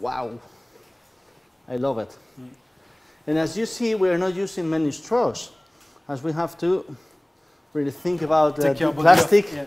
wow. I love it. Mm. And as you see, we're not using many straws, as we have to really think about uh, the plastic. Yeah.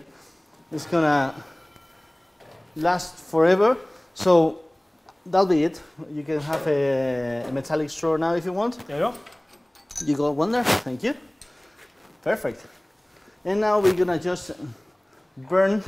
It's gonna last forever. So that'll be it. You can have a, a metallic straw now if you want. Et alors You got one there. Thank you. Perfect. And now we're gonna just burn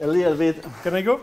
a little bit. Can I go?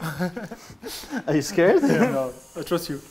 Are you scared? yeah, no, I trust you.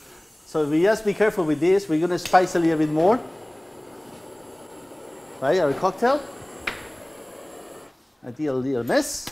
So we just be careful with this. We're gonna spice a little bit more. Right, our cocktail. I did a little mess.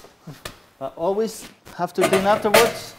But always have to clean afterwards.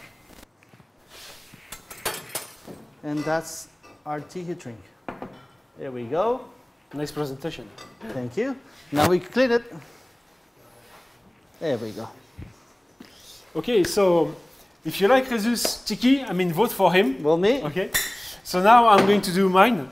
And that's our tiki drink. There we go. Nice presentation. Thank you. Now we clean it. There we go. Okay, so if you like Jesus Tiki, I mean, vote for him. Well, me. Okay. So now I'm going to do mine.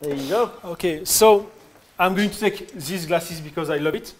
There you go. Okay, so I'm going to take these glasses because I love it.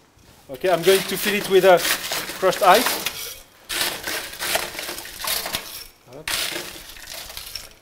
Okay, I'm going to fill it with a crushed ice.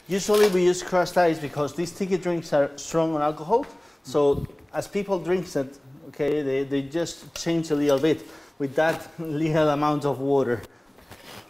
Usually we use crushed ice because these tiki drinks are strong on alcohol. So as people drink it, okay, they, they just change a little bit with that little amount of water.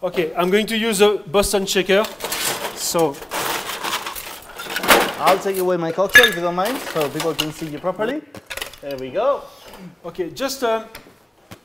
Okay, I'm going to use a Boston shaker. So I'll take away my cocktail if you don't mind, so people can see you properly. There we go. Okay, just uh,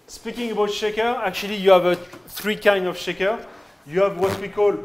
speaking about shaker, actually you have a three kind of shaker. You have what we call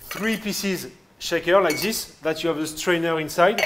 three pieces shaker like this, that you have a strainer inside.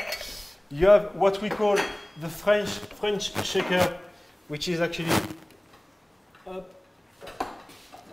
You have what we call the French French shaker, which is actually up,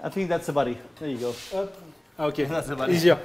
I think that's the body. There you go. up. Okay, That's the body. easier.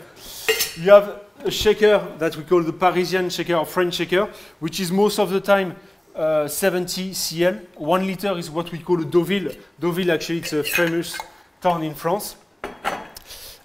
You have a shaker that we call the Parisian shaker or French shaker, which is most of the time uh, 70 cl. One liter is what we call a Deauville. Deauville, actually, it's a famous town in France.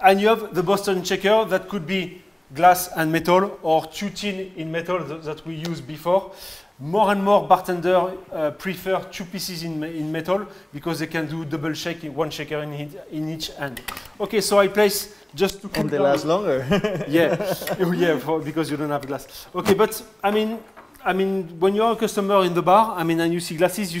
And you have the Boston shaker that could be glass and metal or two tin in metal th- that we used before. More and more bartenders uh, prefer two pieces in, in metal because they can do double shake one shaker in, each- in each hand. Okay, so I place just to And they last longer. yeah, Oh, yeah, for, because you don't have glass. Okay, but I mean, I mean, when you're a customer in the bar, I mean, and you see glasses, you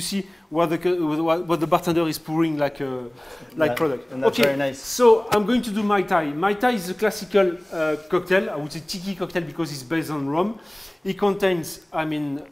see what the what, what the bartender is pouring like uh, like product. okay, very nice. so I'm going to do Mai Tai. Mai Tai is a classical uh, cocktail. I would say tiki cocktail because it's based on rum. It contains, I mean,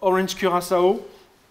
orange curacao,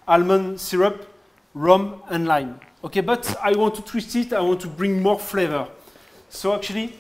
almond syrup, rum, and lime. Okay, but I want to twist it. I want to bring more flavor. So actually,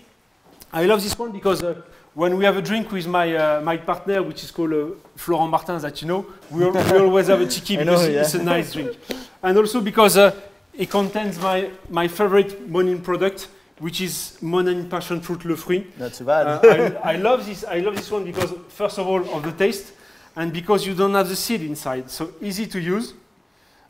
I love this one because uh, when we have a drink with my uh, my partner, which is called uh, Florent Martin, that you know, we, al- we always have a tiki I know, because yeah. it's a nice drink, and also because uh, it contains my my favorite Monin product, which is Monin Passion Fruit Le Fruit. Not too bad. Uh, I, I love this. I love this one because first of all of the taste, and because you don't have the seed inside, so easy to use.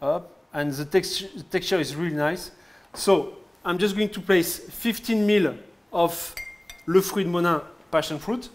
Up, and the texture, the texture is really nice. So I'm just going to place 15 ml of Le Fruit de Monin passion fruit.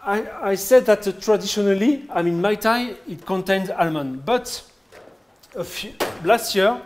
I, I said that uh, traditionally, I mean, Mai Tai, it contains almond, but a few, last year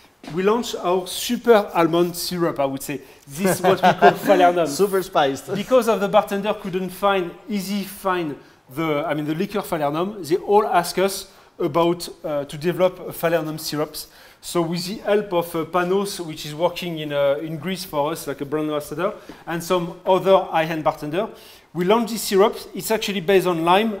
we launched our super almond syrup, I would say. This is what we call falernum Super spiced. because of the bartender couldn't find easy find the I mean the liquor falernum, they all ask us about uh, to develop falernum syrups. So with the help of uh, Panos, which is working in uh, in Greece for us, like a brand ambassador, and some other high-end bartender, we launched this syrup. It's actually based on lime,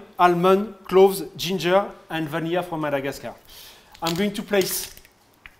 almond, cloves, ginger, and vanilla from Madagascar. I'm going to place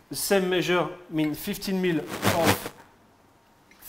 the same measure, I mean 15 ml of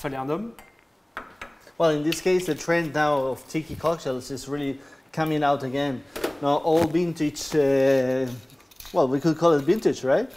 falernum. Well, in this case, the trend now of tiki cocktails is really coming out again. Now, all vintage, uh, well, we could call it vintage, right?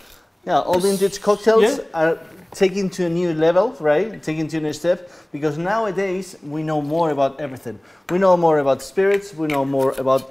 Yeah, all vintage cocktails Yeah. are taking to a new level, right? Taking to a new step because nowadays we know more about everything. We know more about spirits. We know more about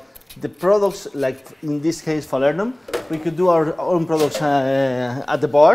the products, like in this case, Falernum. We could do our own products uh, at the bar,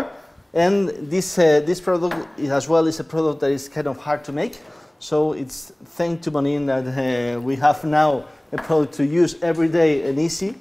and this uh, this product is, as well is a product that is kind of hard to make. So it's thanks to Monin that uh, we have now a product to use every day and easy.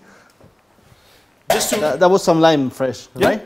Just to That, that was some lime fresh, Yeah, right?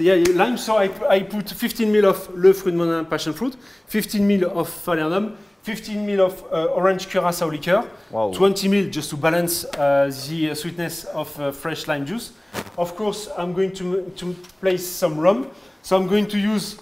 yeah, yeah, lime. So I, I put 15 ml of Le Fruit de Monin passion fruit, 15 ml of falernum, 15 ml of uh, orange curacao liqueur, Wow. 20 ml just to balance uh, the sweetness of uh, fresh lime juice. Of course, I'm going to, m- to place some rum. So I'm going to use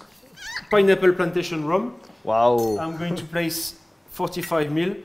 pineapple plantation rum. Wow. I'm going to place 45 ml.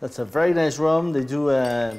That's a very nice rum. They do a,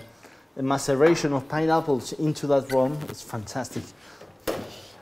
a maceration of pineapples into that rum. It's fantastic.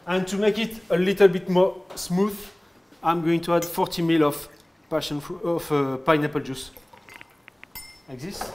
And to make it a little bit more smooth, I'm going to add 40 ml of passion of uh, pineapple juice. Like this.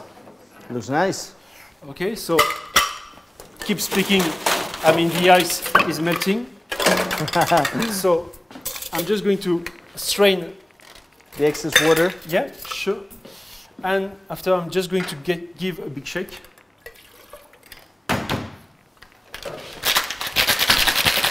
Looks nice. Okay, so keep speaking. I mean, the ice is melting. so I'm just going to strain. The excess water. Yeah, sure. And after, I'm just going to get, give a big shake.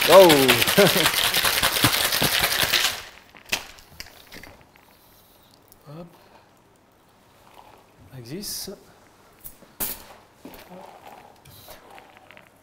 Oh! like this.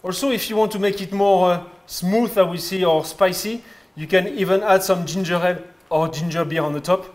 Also, if you want to make it more uh, smooth, I will say, or spicy, you can even add some ginger ale or ginger beer on the top.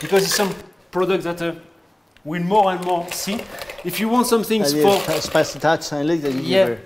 Because it's some product that uh, we'll more and more see. If you want something for did a spicy touch. I like the Yeah.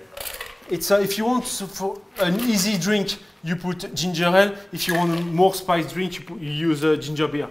It's uh, if you want for an easy drink, you put ginger ale. If you want a more spiced drink, you, put, you use uh, ginger beer.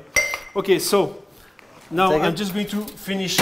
Okay, so now Second. I'm just going to finish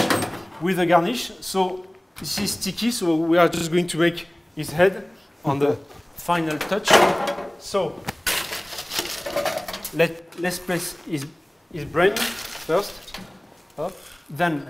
with the garnish. So this is sticky, so we are just going to make his head on the final touch. So let let's place his his brain first. Up. Then,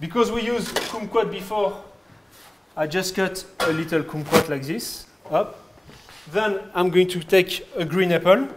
because we used kumquat before, I just cut a little kumquat like this, up. Then I'm going to take a green apple,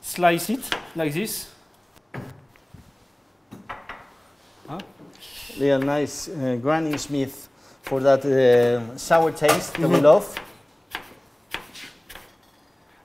slice it like this. Real nice uh, Granny Smith for that uh, sour taste that we Mhm. love.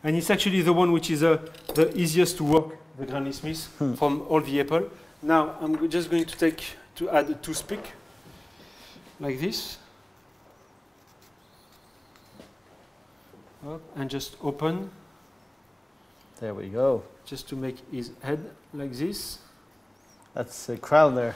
And it's actually the one which is uh, the easiest to work, the Granny Smith, Hmm. from all the apple. Now I'm just going to take, to add a toothpick, like this. And just open, There we go. just to make his head like this. That's a crown there.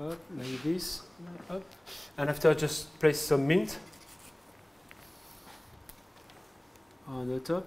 up like this, up, and after just place some mint on the top.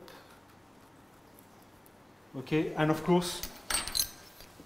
Okay, and of course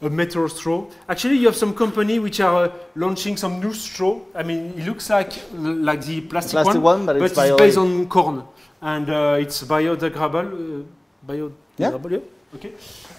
a metal straw. Actually, you have some company which are uh, launching some new straw. I mean, it looks like like the plastic, Plastic one, one, but, but it's it's, based on corn, and uh, it's biodegradable. Uh, biodegradable, yeah. Okay,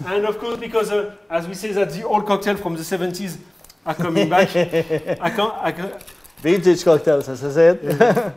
and of course, because uh, as we say that the old cocktail from the 70s are coming back, I can't, I can't. Vintage cocktails, as I said.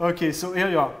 Okay, so here you are.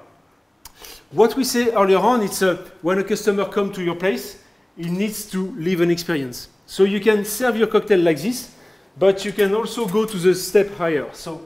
What we say earlier on, it's uh, when a customer comes to your place, he needs to live an experience. So you can serve your cocktail like this, but you can also go to the step higher. So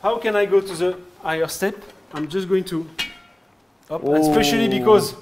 how can I go to the higher step? I'm just going to, up, and especially Oh. because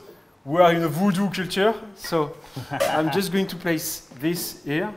we are in a voodoo culture, so I'm just going to place this here.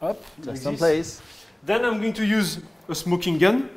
Up, Just in this. place. Then I'm going to use a smoking gun.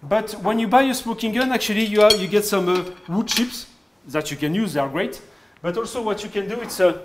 But when you buy a smoking gun, actually you, have, you get some uh, wood chips that you can use, they are great. But also what you can do, it's uh,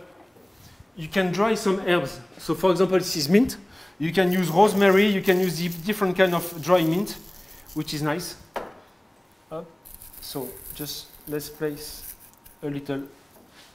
you can dry some herbs. So for example, this is mint. You can use rosemary, you can use the different kind of dry mint, which is nice. Up. So just let's place a little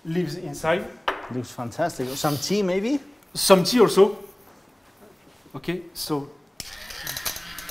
leaves inside. Looks fantastic. Some tea, maybe? Some tea also. Okay, so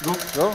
go. Go.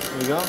There we go.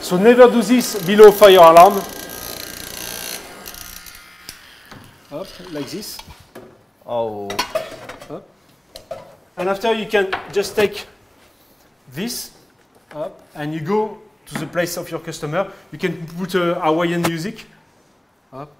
So never do this below fire alarm. Up, like this. Oh, And after you can just take this up and you go to the place of your customer. You can put uh, Hawaiian music up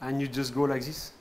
and you just go like this.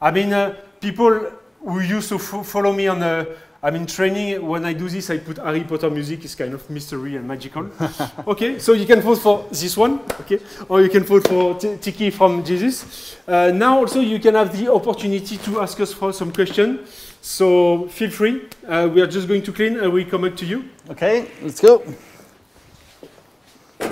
I mean, uh, people who used to fo- follow me on, uh, I mean, training, when I do this, I put Harry Potter music. It's kind of mystery and magical. okay, so you can vote for this one, okay, or you can vote for T- Tiki from Jesus. Uh, now also you can have the opportunity to ask us for some questions. So feel free. Uh, we are just going to clean and we come back to you. okay, let's go.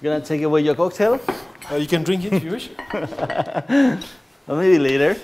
You're gonna take away your cocktail? Uh, you can drink it if you wish. Maybe later.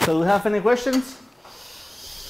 So, we have any questions?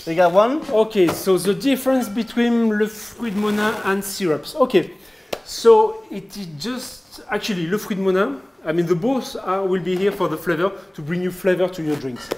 We got one. Okay, so the difference between Le Fruit de Monin and syrups. Okay, so it is just actually Le Fruit de Monin. I mean, the both are, will be here for the flavor to bring you flavor to your drinks.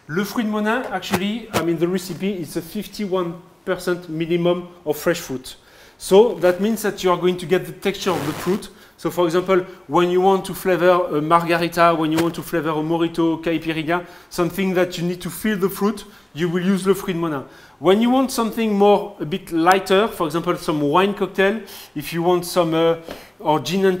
Le Fruit de Monin, actually, I mean, the recipe is a 51% minimum of fresh fruit. So that means that you are going to get the texture of the fruit. So, for example, when you want to flavor a margarita, when you want to flavor a mojito, caipirinha, something that you need to feel the fruit, you will use Le Fruit de Monin. When you want something more, a bit lighter, for example, some wine cocktail, if you want some, uh, or gin and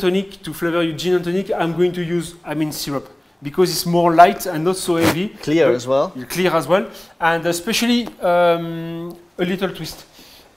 tonic to flavor your gin and tonic, I'm going to use, mean, syrup. because it's more light and not so heavy. Clear as well. Clear as well, and especially um, a little twist.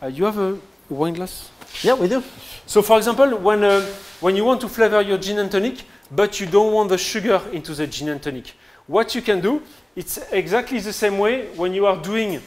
Uh, you have a wine glass? Yeah, we do. So, for example, when uh, when you want to flavor your gin and tonic, but you don't want the sugar into the gin and tonic, what you can do, it's exactly the same way when you are doing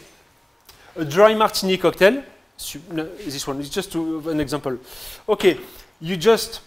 a dry martini cocktail. No, this one is just to, an example. Okay, you just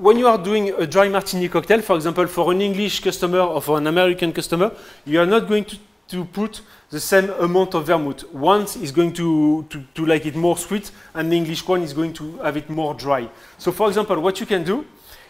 when you are doing a dry martini cocktail, for example, for an English customer or for an American customer, you are not going to, to put the same amount of vermouth. One is going to, to, to like it more sweet, and the English one is going to have it more dry. So, for example, what you can do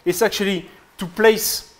is actually to place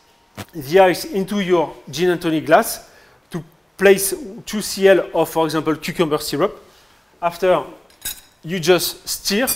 the ice into your gin and tonic glass, to place 2 cl of, for example, cucumber syrup. After, you just stir,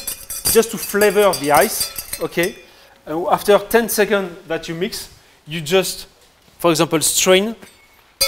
just to flavor the ice, okay? Uh, after 10 seconds that you mix, you just, for example, strain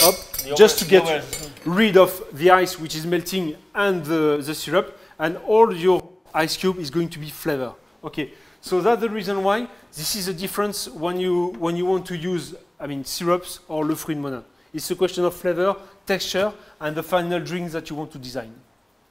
up, just to get rid of the ice which is melting and the, the syrup, and all your ice cube is going to be flavor. Okay, so that's the reason why this is a difference when you when you want to use, I mean, syrups or le fruit de monin. It's a question of flavor, texture, and the final drinks that you want to design.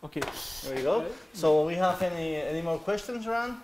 Okay. There you go. So, we have any any more questions, Ran?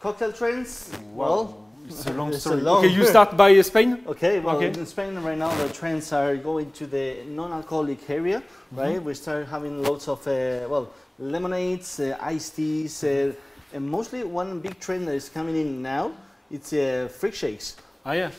Cocktail trends? Well, It's a long It's a story. long- Okay, you start by uh, Spain. Okay, well, Okay. in Spain right now the trends are going to the non-alcoholic area, Mm-hmm. right? We start having lots of uh, well lemonades, uh, iced teas, uh, and mostly one big trend that is coming in now. It's uh, freak shakes. Ah, yeah.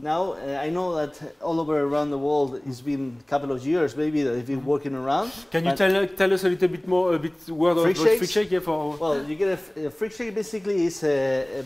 Now uh, I know that all over around the world it's been a couple of years maybe that they've been working around. Can you tell, tell us a little bit more, a bit word Freak about shakes? freak shake? Yeah, for Well, you get a freak shake basically is a, a,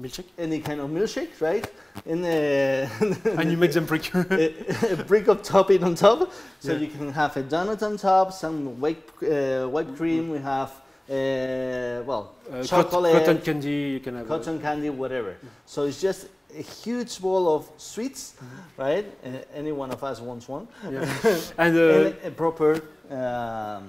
milkshake. any kind of milkshake, right? And uh, and you make them freak. a, a brick of topping on top. So Yeah. you can have a donut on top, some white, uh, white cream. We have, uh, well, Uh, chocolate, cotton candy, you can have. cotton candy, whatever. So it's just a huge bowl of sweets, right? Uh, any one of us wants one. Yeah. and uh, and a, a proper um,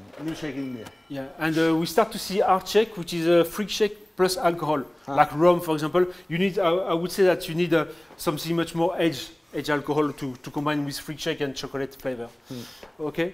milkshake in there. yeah, and uh, we start to see art shake, which is a freak shake plus alcohol, Ah. like rum, for example. You need, I, I would say that you need uh, something much more edge, edge alcohol to, to combine with freak shake and chocolate flavor. Hmm. Okay.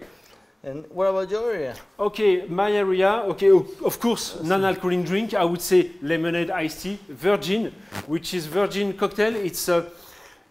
And what about your area? Okay, my area. Okay, of course, non-alcoholic drink. I would say lemonade iced tea, virgin, which is virgin cocktail. It's a,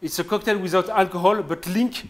it's a cocktail without alcohol, but linked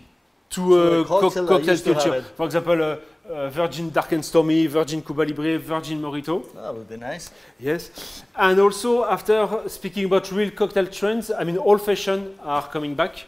to a co- cocktail cocktail used to have culture. For example, uh, uh, virgin dark and stormy, virgin Cuba Libre, virgin Morito. That would be nice. Yes, and also after speaking about real cocktail trends, I mean, old fashioned are coming back.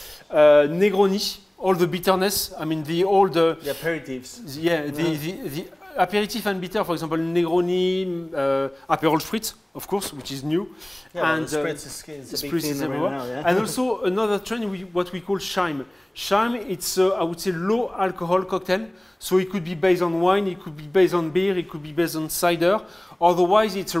Uh, Negroni, all the bitterness. I mean, the old. Uh, The aperitifs. yeah, the, the, the aperitif and bitter, for example, Negroni, uh, Aperol Spritz, of course, which is new. Yeah, well, and the uh, spritz is, is a big thing right now, yeah. and also another trend, we, what we call shim. Shim, it's, uh, I would say, low alcohol cocktail. So it could be based on wine, it could be based on beer, it could be based on cider. Otherwise, it's a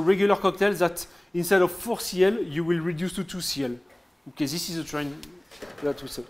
regular cocktail that instead of 4 cl, you will reduce to 2 cl. Okay, this is a trend that we saw.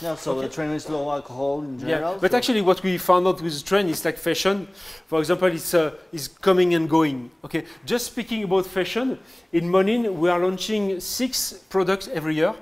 Yeah, so Okay. the trend is low alcohol in general. Yeah, but so- actually, what we found out with the trend is like fashion. For example, it's uh, is coming and going. Okay, just speaking about fashion, in Monin we are launching six products every year.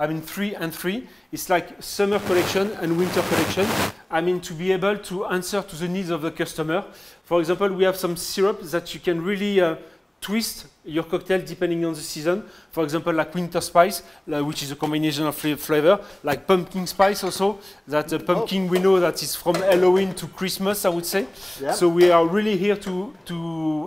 I mean, three and three. It's like summer collection and winter collection. I mean, to be able to answer to the needs of the customer. For example, we have some syrup that you can really uh, twist your cocktail depending on the season. For example, like winter spice, like, which is a combination of flavor, like pumpkin spice also. That uh, pumpkin we know that is from Halloween to Christmas, I would say. Yeah. So we are really here to to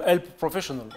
help professional.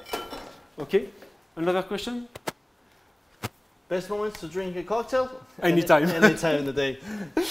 Okay. Another question? Best moments to drink a cocktail? Anytime. Any, anytime in the day.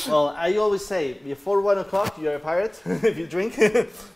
Well, I always say before one o'clock you're a pirate if you drink,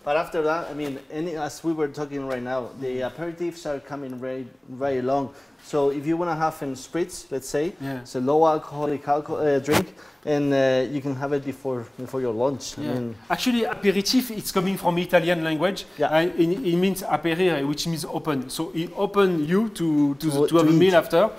but after that, I mean, any, as we were talking right now, the aperitifs are coming very, very long. So if you want to have in spritz, let's say, Yeah. it's a low alcoholic alcohol, uh, drink, and uh, you can have it before before your lunch. I Yeah. mean, Actually, aperitif, it's coming from Italian language. Yeah. And it, it means aperire, which means open. So it open you to, to, To- to have a meal after.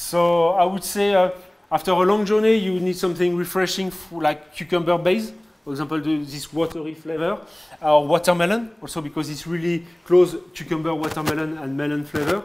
So I would say uh, after a long journey, you need something refreshing like cucumber base. For example, this watery flavor. Or watermelon, also because it's really close cucumber, watermelon, and melon flavor.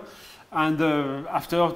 And uh, after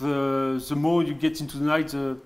the the more you get into the night. The,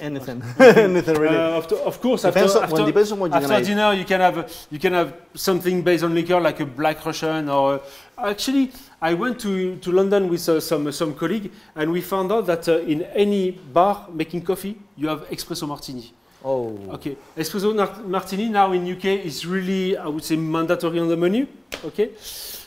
Anything, anything really. uh, after, of course, after, depends, on, after, depends on what you're after gonna eat. dinner, you can have you can have something based on liquor like a Black Russian or actually, I went to, to London with uh, some some colleague and we found out that uh, in any bar making coffee, you have espresso martini. Oh, Okay, espresso martini now in UK is really I would say mandatory on the menu. Okay,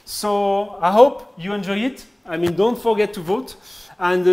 so I hope you enjoy it. I mean, don't forget to vote, and uh,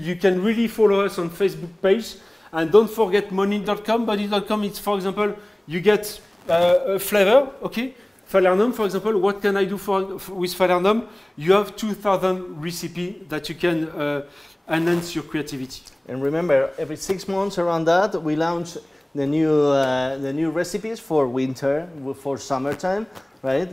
you can really follow us on Facebook page. And don't forget monin.com. Monin.com, it's for example, you get uh, a flavor. Okay, Falernum, for example. What can I do for, f with Falernum? You have 2,000 recipe that you can uh, enhance your creativity. and remember, every six months around that, we launch the new uh, the new recipes for winter, for summertime, right?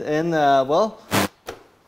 And uh, well,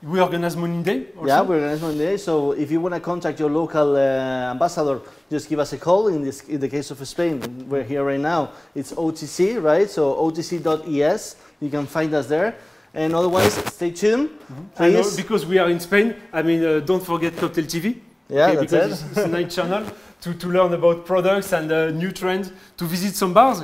We organize Monin Day. Also. yeah, we organize organizing one day. So if you want to contact your local uh, ambassador, just give us a call. In this, in the case of Spain, we're here right now. It's OTC, right? So OTC.es. You can find us there. And otherwise, stay tuned. Know, Please. because we are in Spain, I mean, uh, don't forget Cocktail TV. Yeah, okay, that's because it. It's, it's a nice channel to, to learn about products and uh, new trends, to visit some bars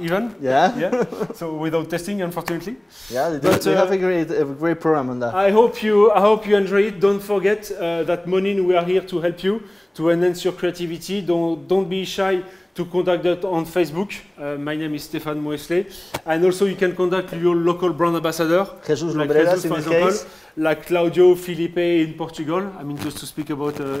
even. Yeah, Yeah. so without testing, unfortunately. yeah. They, But, they uh, have a great, a great program on that. I hope you, I hope you enjoy it. Don't forget uh, that morning we are here to help you to enhance your creativity. Don't don't be shy to contact us on Facebook. Uh, my name is Stéphane Moesley, and also you can contact your local brand ambassador. Jesus like Lumbreras Jesus, in for this example, case. like Claudio Felipe in Portugal. I mean, just to speak about uh,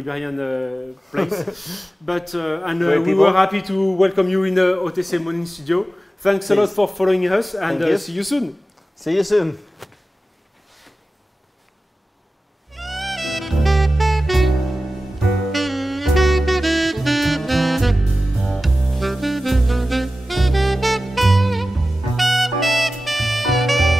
Iberian uh, place. but uh, and uh, we people. were happy to welcome you in the OTC Morning Studio. Thanks a lot for following us, and uh, you. see you soon. See you soon.